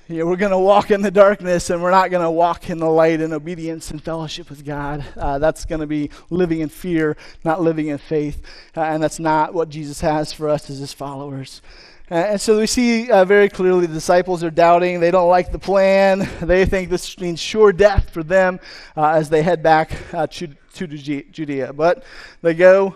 You know, we're going to walk in the darkness and we're not going to walk in the light in obedience and fellowship with God. Uh, that's going to be living in fear, not living in faith. Uh, and that's not what Jesus has for us as his followers. Uh, and so we see uh, very clearly the disciples are doubting. They don't like the plan. They think this means sure death for them uh, as they head back uh, to, to Judea. But they go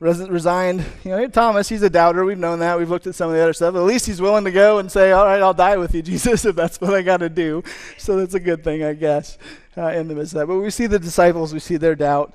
resigned. You know, Thomas, he's a doubter. We've known that. We've looked at some of the other stuff. At least he's willing to go and say, All right, I'll die with you, Jesus, if that's what I got to do. So that's a good thing, I guess, uh, in the midst of that. But we see the disciples, we see their doubt.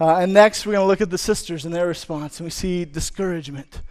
Uh, and next, we're going to look at the sisters and their response, and we see discouragement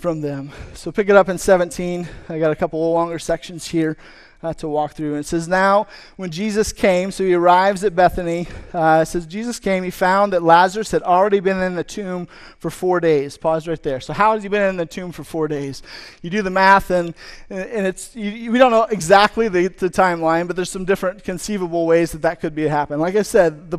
from them. So pick it up in 17. I got a couple of longer sections here uh, to walk through. And it says, Now, when Jesus came, so he arrives at Bethany, uh, it says, Jesus came, he found that Lazarus had already been in the tomb for four days. Pause right there. So, how has he been in the tomb for four days? You do the math, and, and it's, you, we don't know exactly the, the timeline, but there's some different conceivable ways that that could be happen. Like I said, the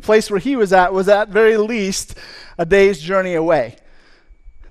place where he was at was at very least a day's journey away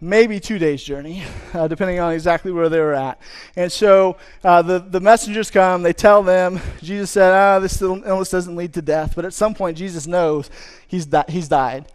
maybe two days' journey, uh, depending on exactly where they were at. And so uh, the, the messengers come, they tell them, Jesus said, ah, this illness doesn't lead to death. But at some point, Jesus knows he's, di- he's died.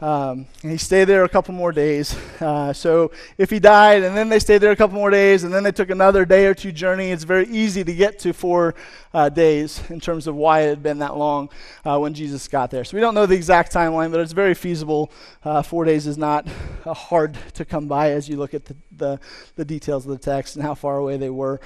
Um, and he stayed there a couple more days. Uh, so if he died and then they stayed there a couple more days and then they took another day or two journey, it's very easy to get to four uh, days in terms of why it had been that long uh, when Jesus got there. So we don't know the exact timeline, but it's very feasible. Uh, four days is not uh, hard to come by as you look at the, the, the details of the text and how far away they were.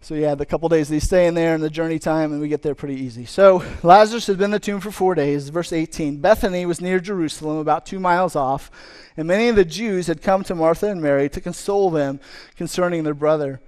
So yeah, the couple days they stay in there and the journey time, and we get there pretty easy. So Lazarus had been in the tomb for four days. Verse 18. Bethany was near Jerusalem, about two miles off, and many of the Jews had come to Martha and Mary to console them concerning their brother.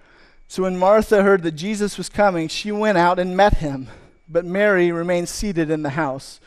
So when Martha heard that Jesus was coming, she went out and met him, but Mary remained seated in the house.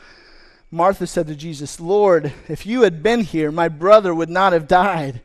Martha said to Jesus, Lord, if you had been here, my brother would not have died.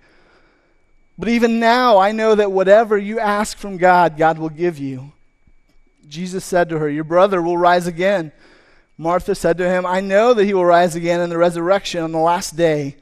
But even now, I know that whatever you ask from God, God will give you. Jesus said to her, Your brother will rise again. Martha said to him, I know that he will rise again in the resurrection on the last day.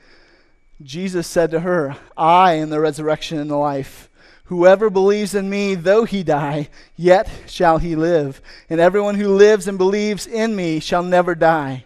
Jesus said to her, I am the resurrection and the life. Whoever believes in me, though he die, yet shall he live. And everyone who lives and believes in me shall never die.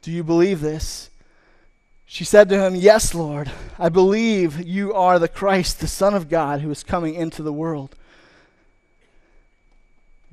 Do you believe this? She said to him, Yes, Lord, I believe you are the Christ, the Son of God, who is coming into the world.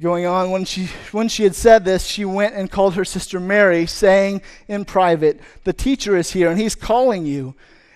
Going on, when she, when she had said this, she went and called her sister Mary, saying in private, The teacher is here, and he's calling you.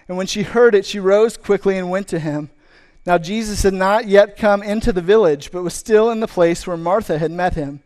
And when she heard it, she rose quickly and went to him. Now, Jesus had not yet come into the village, but was still in the place where Martha had met him.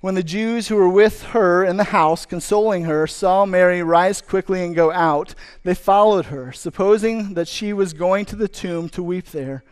When the Jews who were with her in the house, consoling her, saw Mary rise quickly and go out, they followed her, supposing that she was going to the tomb to weep there.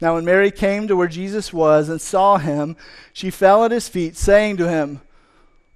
Now, when Mary came to where Jesus was and saw him, she fell at his feet, saying to him,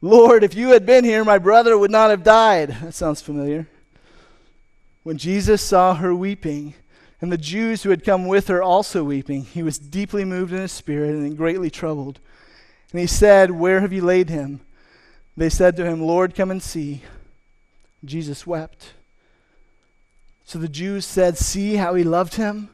Lord, if you had been here, my brother would not have died. That sounds familiar. When Jesus saw her weeping, and the Jews who had come with her also weeping, he was deeply moved in his spirit and greatly troubled. And he said, Where have you laid him? They said to him, Lord, come and see. Jesus wept. So the Jews said, See how he loved him?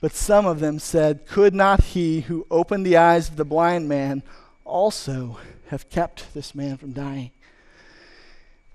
But some of them said, Could not he who opened the eyes of the blind man also have kept this man from dying?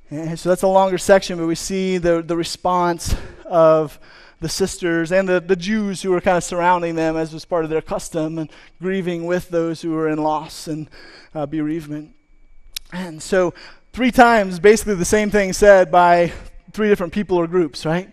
And so that's a longer section, but we see the, the response of the sisters and the, the Jews who were kind of surrounding them as was part of their custom and grieving with those who were in loss and uh, bereavement. And so, three times, basically the same thing said by three different people or groups, right?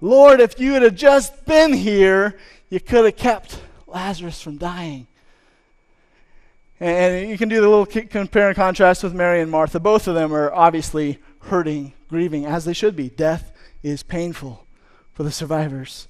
Lord, if you had just been here, you could have kept Lazarus from dying. And you can do the little compare and contrast with Mary and Martha. Both of them are obviously hurting, grieving, as they should be. Death is painful for the survivors.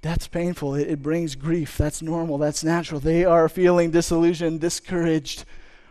That's painful. It, it, brings grief. That's normal. That's natural. They are feeling disillusioned, discouraged,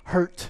hurt.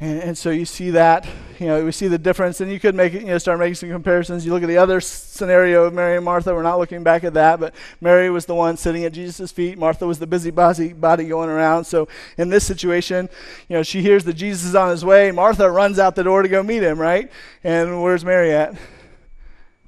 And, and, so you see that, you know, we see the difference, and you could make it, you know, start making some comparisons. You look at the other scenario of Mary and Martha. We're not looking back at that, but Mary was the one sitting at Jesus' feet. Martha was the busy body, body going around. So in this situation, you know, she hears that Jesus is on his way. Martha runs out the door to go meet him, right? And where's Mary at?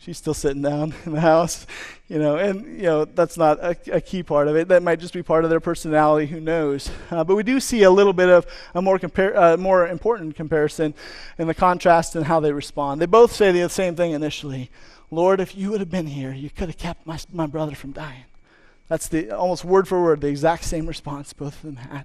She's still sitting down in the house, you know, and, you know, that's not a, a key part of it. That might just be part of their personality, who knows. Uh, but we do see a little bit of a more, compar- uh, more important comparison in the contrast in how they respond. They both say the same thing initially Lord, if you would have been here, you could have kept my, my brother from dying. That's the almost word for word, the exact same response both of them had.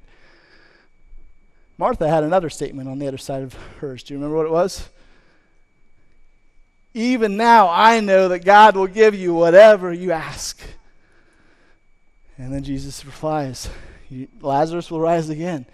Martha had another statement on the other side of hers. Do you remember what it was? Even now, I know that God will give you whatever you ask. And then Jesus replies, Lazarus will rise again.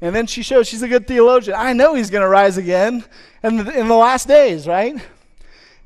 And then she shows she's a good theologian. I know he's going to rise again in the, in the last days, right?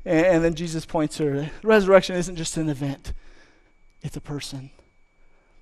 And, and then Jesus points her resurrection isn't just an event, it's a person.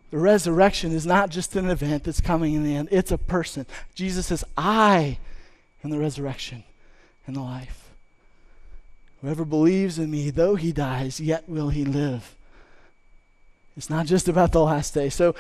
The resurrection is not just an event that's coming in the end, it's a person. Jesus says, I am the resurrection and the life. Whoever believes in me, though he dies, yet will he live. It's not just about the last day. So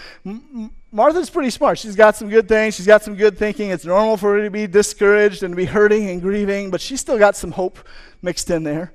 Martha's pretty smart. She's got some good things. She's got some good thinking. It's normal for her to be discouraged and to be hurting and grieving, but she's still got some hope mixed in there.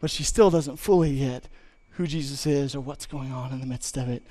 But she still doesn't fully get who Jesus is or what's going on in the midst of it.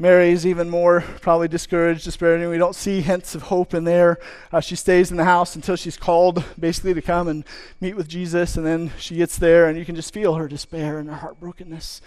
Mary is even more probably discouraged, despairing. We don't see hints of hope in there. Uh, she stays in the house until she's called, basically, to come and meet with Jesus. And then she gets there, and you can just feel her despair and her heartbrokenness.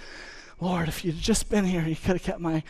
Lord, if you'd just been here, you could have kept my,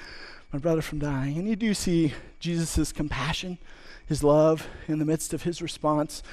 my brother from dying. And you do see Jesus' compassion, his love in the midst of his response.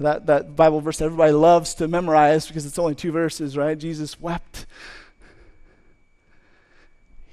That, that Bible verse that everybody loves to memorize because it's only two verses, right? Jesus wept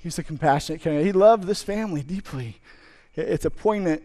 He's a compassionate caring. He loved this family deeply. It's a poignant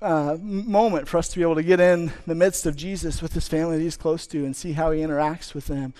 uh, moment for us to be able to get in the midst of Jesus with this family that he's close to and see how he interacts with them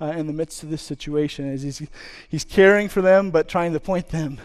uh, in the midst of this situation as he's, he's caring for them but trying to point them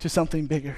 to something bigger,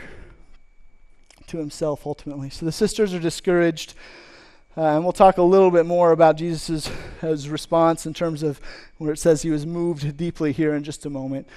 to himself ultimately. So the sisters are discouraged. Uh, and we'll talk a little bit more about Jesus' response in terms of where it says he was moved deeply here in just a moment.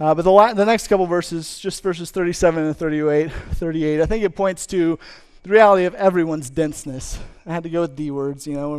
Uh, but the, la- the next couple verses, just verses 37 and 38, 38, I think it points to the reality of everyone's denseness. I had to go with D words, you know,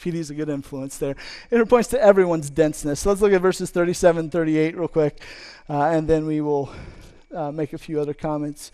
PD's a good influence there. It points to everyone's denseness. So let's look at verses 37 38 real quick, uh, and then we will uh, make a few other comments.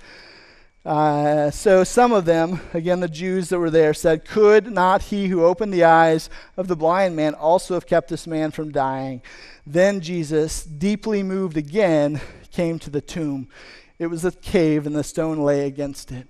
Uh, so some of them, again, the Jews that were there, said, Could not he who opened the eyes of the blind man also have kept this man from dying? Then Jesus, deeply moved again, came to the tomb. It was a cave, and the stone lay against it.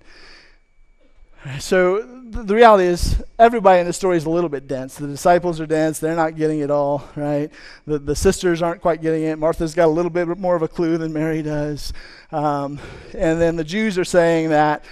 So the reality is, everybody in the story is a little bit dense. The disciples are dense; they're not getting it all, right? The the sisters aren't quite getting it. Martha's got a little bit more of a clue than Mary does, um, and then the Jews are saying that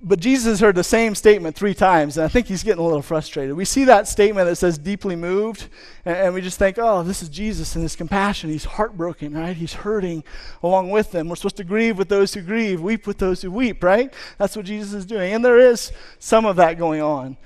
but Jesus heard the same statement three times, and I think he's getting a little frustrated. We see that statement that says deeply moved, and, and, we just think, oh, this is Jesus and his compassion. He's heartbroken, right? He's hurting along with them. We're supposed to grieve with those who grieve, weep with those who weep, right? That's what Jesus is doing. And there is some of that going on.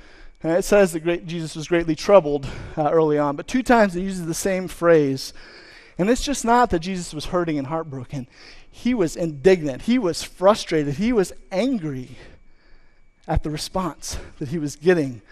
And it says that great, Jesus was greatly troubled uh, early on, but two times he uses the same phrase. And it's just not that Jesus was hurting and heartbroken, he was indignant, he was frustrated, he was angry at the response that he was getting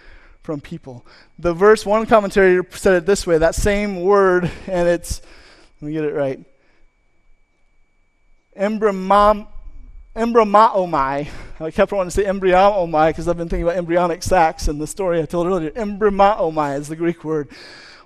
from people. The verse, one commentator said it this way that same word, and it's, let me get it right. Embryomai. I kept wanting to say embryomai because I've been thinking about embryonic sacs in the story I told earlier. Embryomai is the Greek word.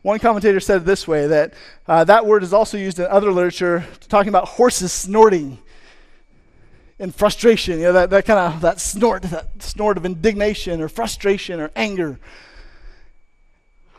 One commentator said it this way that uh, that word is also used in other literature talking about horses snorting in frustration, you know, that, that kind of that snort, that snort of indignation or frustration or anger.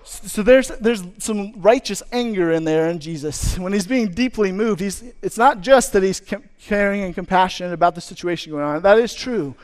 So there's, there's some righteous anger in there in Jesus. When he's being deeply moved, he's, it's not just that he's caring and compassionate about the situation going on. That is true.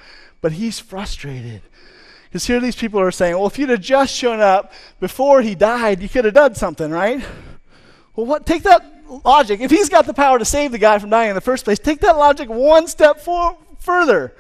But he's frustrated. Because here these people are saying, well, if you'd have just shown up before he died, you could have done something, right? Well, what? Take that logic, if he's got the power to save the guy from dying in the first place, take that logic one step for, further.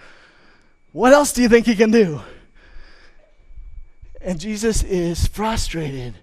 What else do you think he can do? And Jesus is frustrated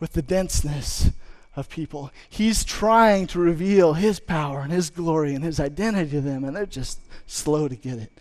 with the denseness of people. He's trying to reveal his power and his glory and his identity to them, and they're just slow to get it.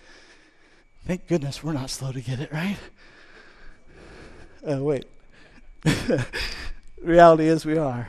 Thank goodness we're not slow to get it, right? Oh, wait. reality is we are.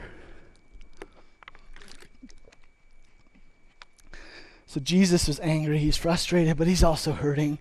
So Jesus was angry, he's frustrated, but he's also hurting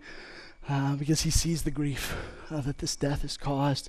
uh, because he sees the grief uh, that this death has caused.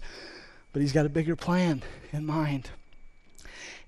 But he's got a bigger plan in mind.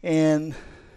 And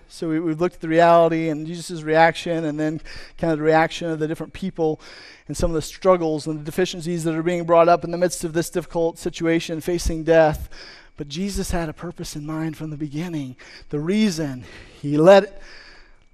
so we, have looked at the reality and Jesus' reaction, and then kind of the reaction of the different people, and some of the struggles and the deficiencies that are being brought up in the midst of this difficult situation facing death. But Jesus had a purpose in mind from the beginning. The reason he let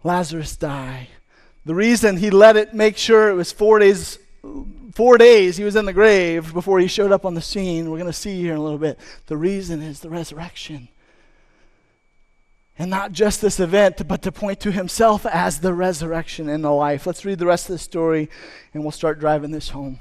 Lazarus die the reason he let it make sure it was four days, four days he was in the grave before he showed up on the scene, we're going to see here in a little bit. The reason is the resurrection. And not just this event, but to point to himself as the resurrection and the life. Let's read the rest of the story and we'll start driving this home.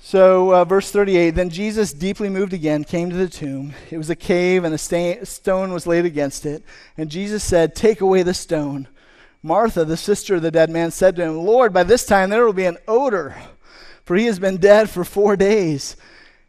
So, uh, verse 38 Then Jesus, deeply moved again, came to the tomb. It was a cave, and a sta- stone was laid against it. And Jesus said, Take away the stone. Martha, the sister of the dead man, said to him, Lord, by this time there will be an odor, for he has been dead for four days.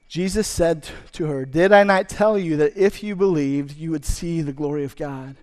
Jesus said to her, Did I not tell you that if you believed, you would see the glory of God?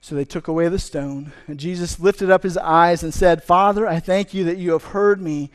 So they took away the stone, and Jesus lifted up his eyes and said, Father, I thank you that you have heard me.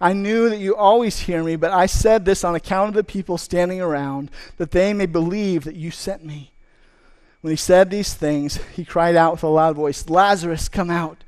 I knew that you always hear me, but I said this on account of the people standing around, that they may believe that you sent me. When he said these things, he cried out with a loud voice, Lazarus, come out.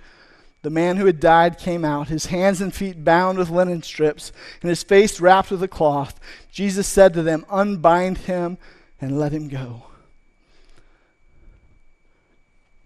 The man who had died came out, his hands and feet bound with linen strips, and his face wrapped with a cloth. Jesus said to them, Unbind him and let him go.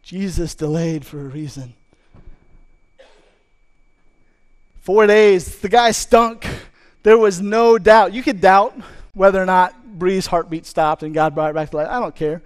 Jesus delayed for a reason. Four days, the guy stunk. There was no doubt. You could doubt whether or not Bree's heartbeat stopped and God brought it back to life. I don't care.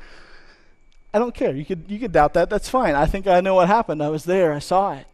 I don't care. You could, you could doubt that. That's fine. I think I know what happened. I was there. I saw it.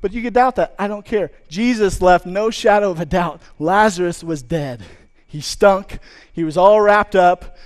But you could doubt that. I don't care. Jesus left no shadow of a doubt. Lazarus was dead. He stunk. He was all wrapped up.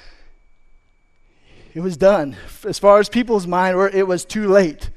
It was done. As far as people's mind were, it was too late.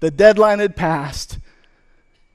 The deadline had passed.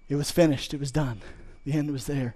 It was finished. It was done. The end was there.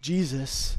Jesus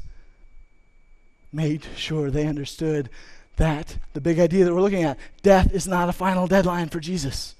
made sure they understood that the big idea that we're looking at death is not a final deadline for Jesus.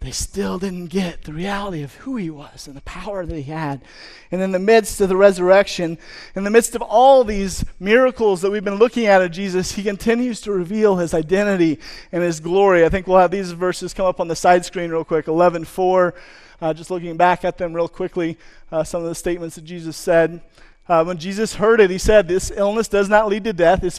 They still didn't get the reality of who he was and the power that he had. And in the midst of the resurrection, in the midst of all these miracles that we've been looking at of Jesus, he continues to reveal his identity and his glory. I think we'll have these verses come up on the side screen real quick 11 4. Uh, just looking back at them real quickly, uh, some of the statements that Jesus said. Uh, when Jesus heard it, he said, This illness does not lead to death. It's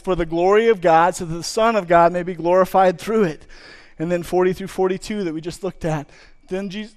for the glory of God, so that the Son of God may be glorified through it. And then 40 through 42 that we just looked at. Then Jesus.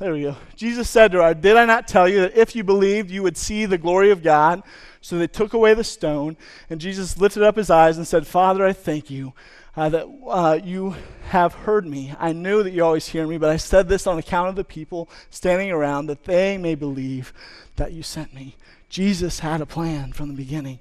There we go. Jesus said to her, Did I not tell you that if you believed, you would see the glory of God? So they took away the stone, and Jesus lifted up his eyes and said, Father, I thank you uh, that uh, you have heard me. I know that you always hear me, but I said this on account of the people standing around, that they may believe that you sent me. Jesus had a plan from the beginning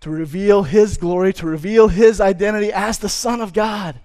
to reveal his glory, to reveal his identity as the Son of God,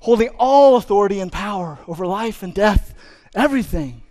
holding all authority and power over life and death, everything.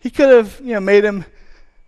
He could have, you know, made him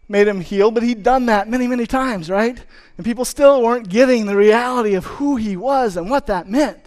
made him heal, but he'd done that many, many times, right? And people still weren't getting the reality of who he was and what that meant.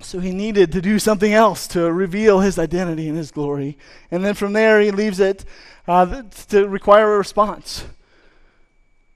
So he needed to do something else to reveal his identity and his glory. And then from there, he leaves it uh, to require a response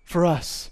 for us.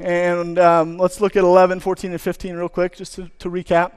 And um, let's look at 11, 14, and 15 real quick, just to, to recap.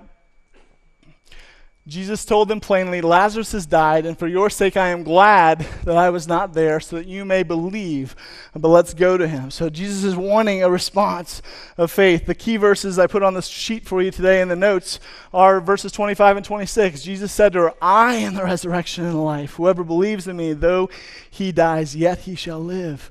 Jesus told them plainly, Lazarus has died, and for your sake I am glad that I was not there, so that you may believe. But let's go to him. So Jesus is wanting a response of faith. The key verses I put on the sheet for you today in the notes are verses 25 and 26. Jesus said to her, I am the resurrection and the life. Whoever believes in me, though he dies, yet he shall live.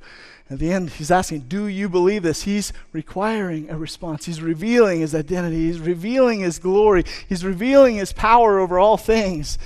At the end, he's asking, Do you believe this? He's requiring a response. He's revealing his identity. He's revealing his glory. He's revealing his power over all things.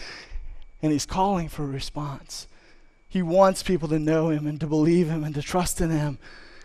And he's calling for a response. He wants people to know him and to believe him and to trust in him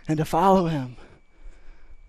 and to follow him.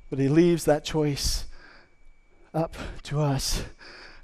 But he leaves that choice up to us.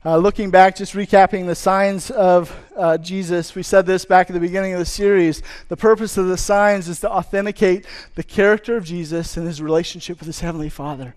Uh, looking back, just recapping the signs of uh, Jesus, we said this back at the beginning of the series. The purpose of the signs is to authenticate the character of Jesus and his relationship with his Heavenly Father.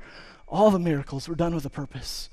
All the miracles were done with a purpose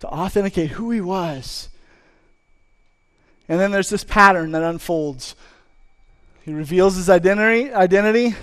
to authenticate who he was. And then there's this pattern that unfolds. He reveals his identity, identity.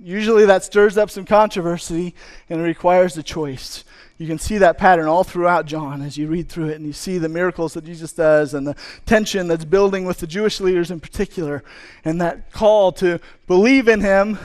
Usually that stirs up some controversy and it requires a choice. You can see that pattern all throughout John as you read through it and you see the miracles that Jesus does and the tension that's building with the Jewish leaders in particular and that call to believe in him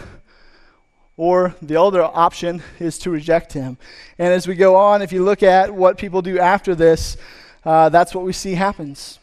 or the other option is to reject him. And as we go on, if you look at what people do after this, uh, that's what we see happens.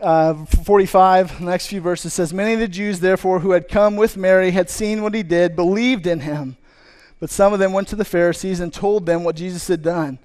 Uh, 45, the next few verses says, Many of the Jews, therefore, who had come with Mary, had seen what he did, believed in him. But some of them went to the Pharisees and told them what Jesus had done.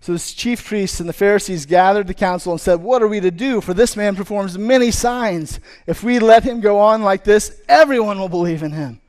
So the chief priests and the Pharisees gathered the council and said, What are we to do? For this man performs many signs. If we let him go on like this, everyone will believe in him.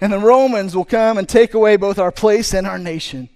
And the Romans will come and take away both our place and our nation.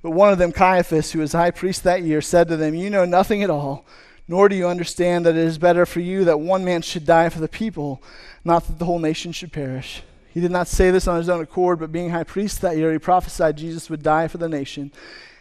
But one of them, Caiaphas, who was high priest that year, said to them, You know nothing at all, nor do you understand that it is better for you that one man should die for the people, not that the whole nation should perish. He did not say this on his own accord, but being high priest that year, he prophesied Jesus would die for the nation,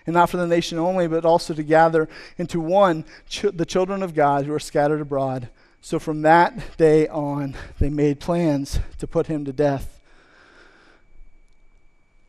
and not for the nation only, but also to gather into one ch- the children of God who are scattered abroad. So from that day on, they made plans to put him to death.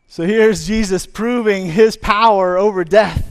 So here's Jesus proving his power over death.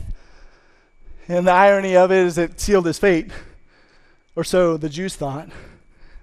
And the irony of it is it sealed his fate, or so the Jews thought.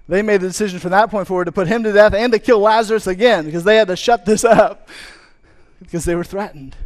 They made the decision from that point forward to put him to death and to kill Lazarus again because they had to shut this up because they were threatened.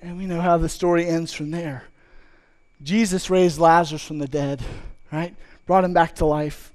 And we know how the story ends from there. Jesus raised Lazarus from the dead, right? Brought him back to life.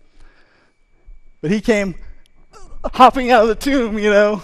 But he came hopping out of the tomb, you know.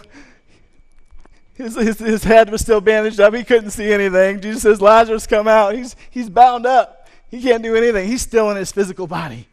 His, his, his head was still bandaged up. He couldn't see anything. Jesus says, Lazarus, come out. He's, he's bound up. He can't do anything. He's still in his physical body.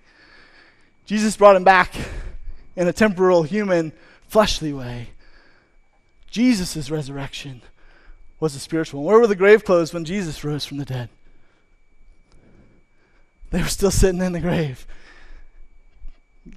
Jesus brought him back in a temporal, human, fleshly way. Jesus' resurrection was a spiritual one. Where were the grave clothes when Jesus rose from the dead? They were still sitting in the grave.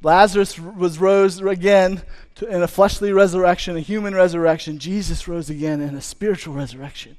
Lazarus was rose again to, in a fleshly resurrection, a human resurrection. Jesus rose again in a spiritual resurrection.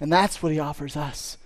And that's what he offers us.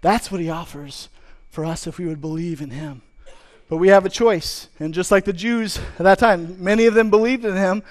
That's what he offers for us if we would believe in him. But we have a choice. And just like the Jews at that time, many of them believed in him.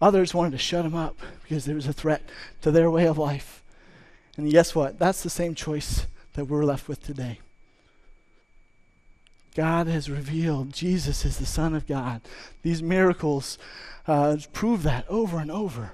Others wanted to shut him up because there was a threat to their way of life. And guess what? That's the same choice that we're left with today. God has revealed Jesus is the Son of God. These miracles uh, prove that over and over.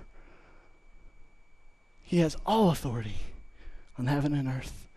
He has all authority on heaven and earth.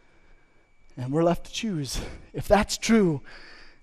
And we're left to choose. If that's true,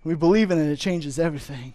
we believe in it, it changes everything.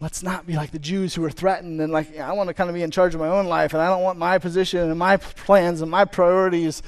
Let's not be like the Jews who were threatened and like, I want to kind of be in charge of my own life and I don't want my position and my plans and my priorities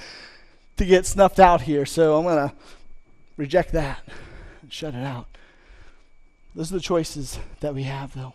to get snuffed out here. So I'm going to reject that and shut it out. Those are the choices that we have, though.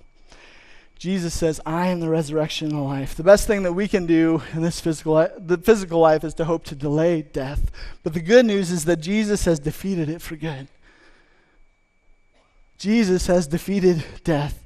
Jesus says, I am the resurrection and the life. The best thing that we can do in this physical, the physical life is to hope to delay death. But the good news is that Jesus has defeated it for good. Jesus has defeated death.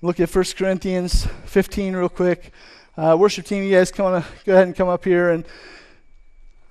Look at 1 Corinthians 15 real quick. Uh, worship team, you guys come on, go ahead and come up here. And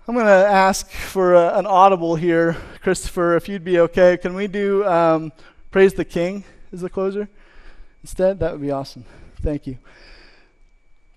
I'm going to ask for a, an audible here. Christopher, if you'd be okay, can we do um, Praise the King as the closer instead? That would be awesome. Thank you.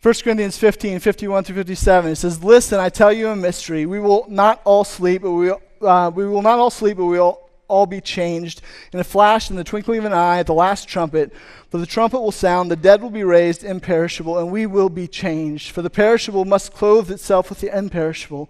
1 Corinthians 15, 51 through 57, it says, Listen, I tell you a mystery. We will not all sleep, but we, uh, we will not all sleep, but we will all be changed in a flash, in the twinkling of an eye, at the last trumpet. For the trumpet will sound, the dead will be raised imperishable, and we will be changed. For the perishable must clothe itself with the imperishable,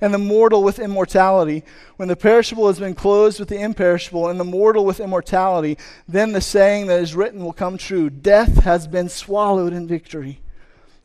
and the mortal with immortality. When the perishable has been clothed with the imperishable, and the mortal with immortality, then the saying that is written will come true Death has been swallowed in victory.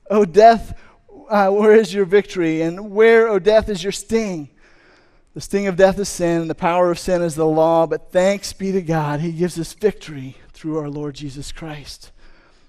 O death, uh, where is your victory? And where, O death, is your sting? The sting of death is sin, and the power of sin is the law, but thanks be to God, He gives us victory through our Lord Jesus Christ.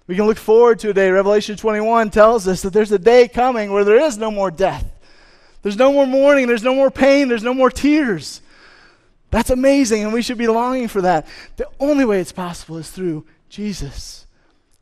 We can look forward to a day. Revelation 21 tells us that there's a day coming where there is no more death. There's no more mourning. There's no more pain. There's no more tears. That's amazing, and we should be longing for that. The only way it's possible is through Jesus.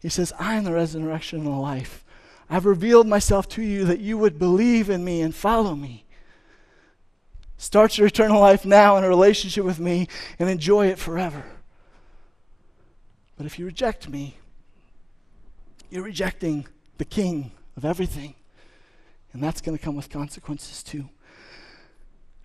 He says, I am the resurrection and the life. I've revealed myself to you that you would believe in me and follow me. Start your eternal life now in a relationship with me and enjoy it forever. But if you reject me, you're rejecting the king of everything. And that's going to come with consequences too.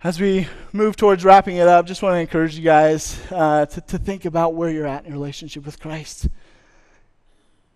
As we move towards wrapping it up, just want to encourage you guys uh, to, to think about where you're at in your relationship with Christ.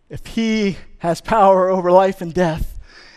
If He has power over life and death,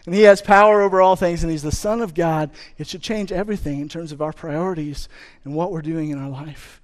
and He has power over all things, and He's the Son of God, it should change everything in terms of our priorities and what we're doing in our life.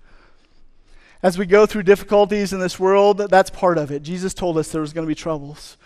As we go through difficulties in this world, that's part of it. Jesus told us there was going to be troubles.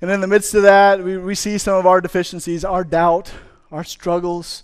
And in the midst of that, we, we see some of our deficiencies, our doubt, our struggles,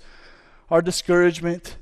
our discouragement,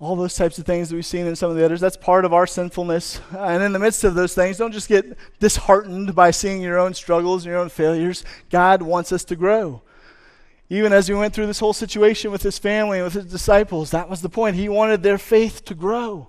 all those types of things that we've seen in some of the others. That's part of our sinfulness. And in the midst of those things, don't just get disheartened by seeing your own struggles and your own failures. God wants us to grow. Even as we went through this whole situation with his family and with his disciples, that was the point. He wanted their faith to grow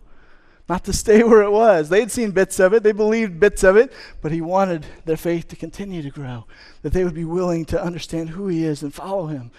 not to stay where it was. They had seen bits of it, they believed bits of it, but he wanted their faith to continue to grow, that they would be willing to understand who he is and follow him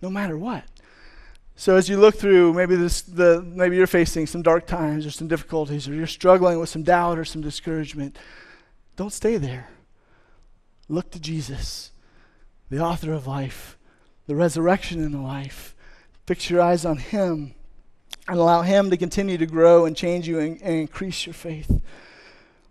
no matter what. So as you look through, maybe this, the, maybe you're facing some dark times or some difficulties, or you're struggling with some doubt or some discouragement. Don't stay there. Look to Jesus, the author of life, the resurrection in the life. Fix your eyes on Him and allow Him to continue to grow and change you and, and increase your faith.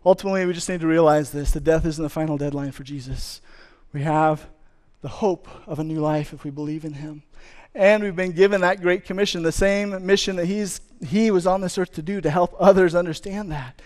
Ultimately, we just need to realize this that death isn't the final deadline for Jesus. We have the hope of a new life if we believe in Him. And we've been given that great commission, the same mission that he's, He was on this earth to do, to help others understand that.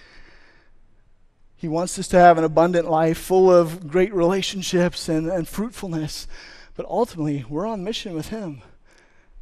He wants us to have an abundant life full of great relationships and, and fruitfulness. But ultimately, we're on mission with Him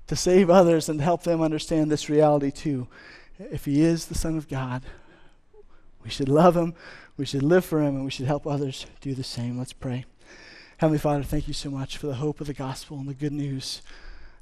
to save others and help them understand this reality too. If He is the Son of God, we should love Him, we should live for Him, and we should help others do the same. Let's pray. Heavenly Father, thank you so much for the hope of the gospel and the good news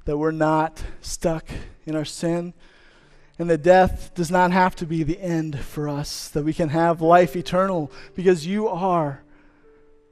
that we're not stuck in our sin and that death does not have to be the end for us, that we can have life eternal because you are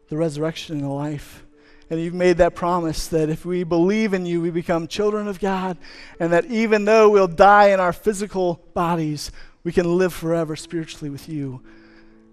the resurrection and the life. And you've made that promise that if we believe in you, we become children of God, and that even though we'll die in our physical bodies, we can live forever spiritually with you.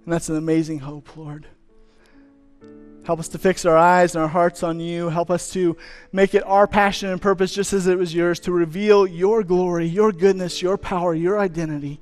And that's an amazing hope, Lord. Help us to fix our eyes and our hearts on you. Help us to make it our passion and purpose, just as it was yours, to reveal your glory, your goodness, your power, your identity,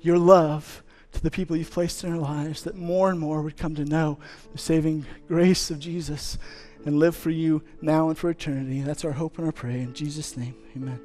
your love to the people you've placed in our lives, that more and more would come to know the saving grace of Jesus and live for you now and for eternity. That's our hope and our prayer. In Jesus' name, amen.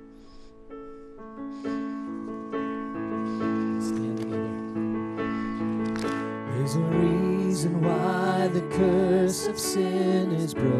Reason why the curse of sin is broken.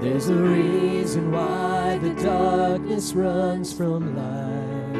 There's a reason why the darkness runs from light.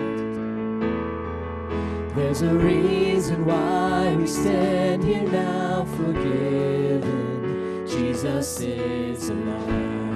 There's a reason why we stand here now forgiven. Jesus is alive.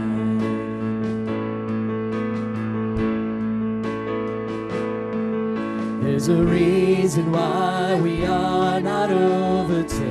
There's a reason why we are not overtaken.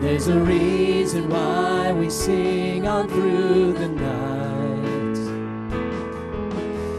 There's a reason why we sing on through the night.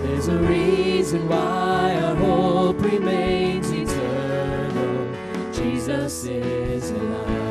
There's a reason why our hope remains eternal. Jesus is alive.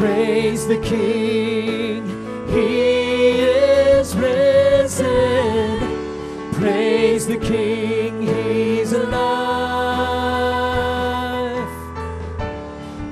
Praise the King, He is risen. Praise the King, He's alive.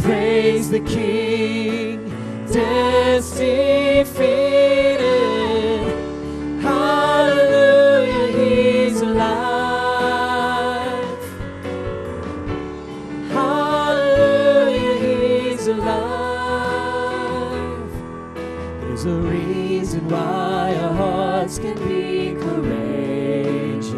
Praise the King, death's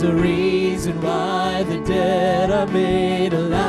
There's a reason why the dead are made alive.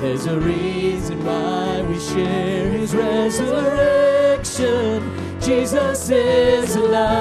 There's a reason why we share his resurrection. Jesus is alive.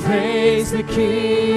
Praise the King,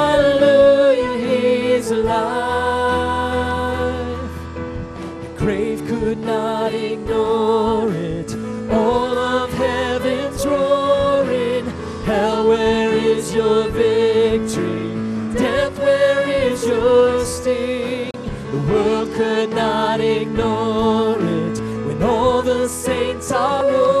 saints are roaring.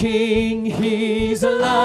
King, He's alive.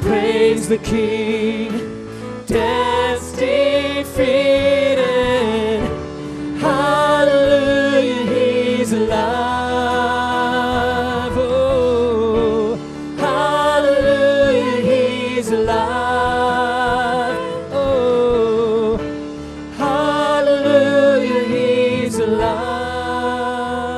Praise the King,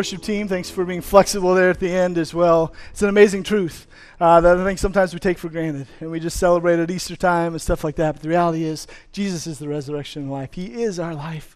Worship team, thanks for being flexible there at the end as well. It's an amazing truth uh, that I think sometimes we take for granted. And we just celebrate at Easter time and stuff like that. But the reality is, Jesus is the resurrection and life. He is our life.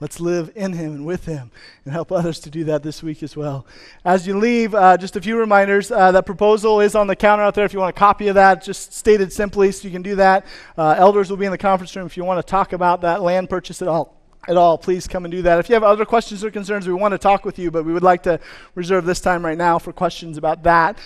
Let's live in Him and with Him and help others to do that this week as well. As you leave, uh, just a few reminders. Uh, that proposal is on the counter out there if you want a copy of that, just stated simply, so you can do that. Uh, elders will be in the conference room if you want to talk about that land purchase at all at all, please come and do that. If you have other questions or concerns, we want to talk with you, but we would like to reserve this time right now for questions about that.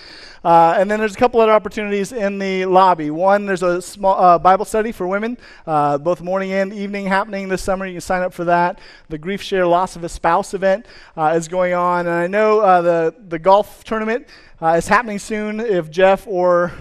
Uh, and then there's a couple other opportunities in the lobby. One, there's a small uh, Bible study for women, uh, both morning and evening happening this summer. You can sign up for that. The Grief Share Loss of a Spouse event uh, is going on, and I know uh, the the golf tournament uh, is happening soon. If Jeff or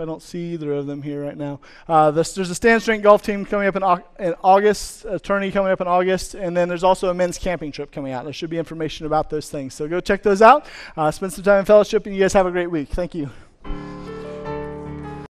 I don't see either of them here right now. Uh, this, there's a stand strength golf team coming up in, in August, a tourney coming up in August, and then there's also a men's camping trip coming out. There should be information about those things. So go check those out. Uh, spend some time in fellowship, and you guys have a great week. Thank you.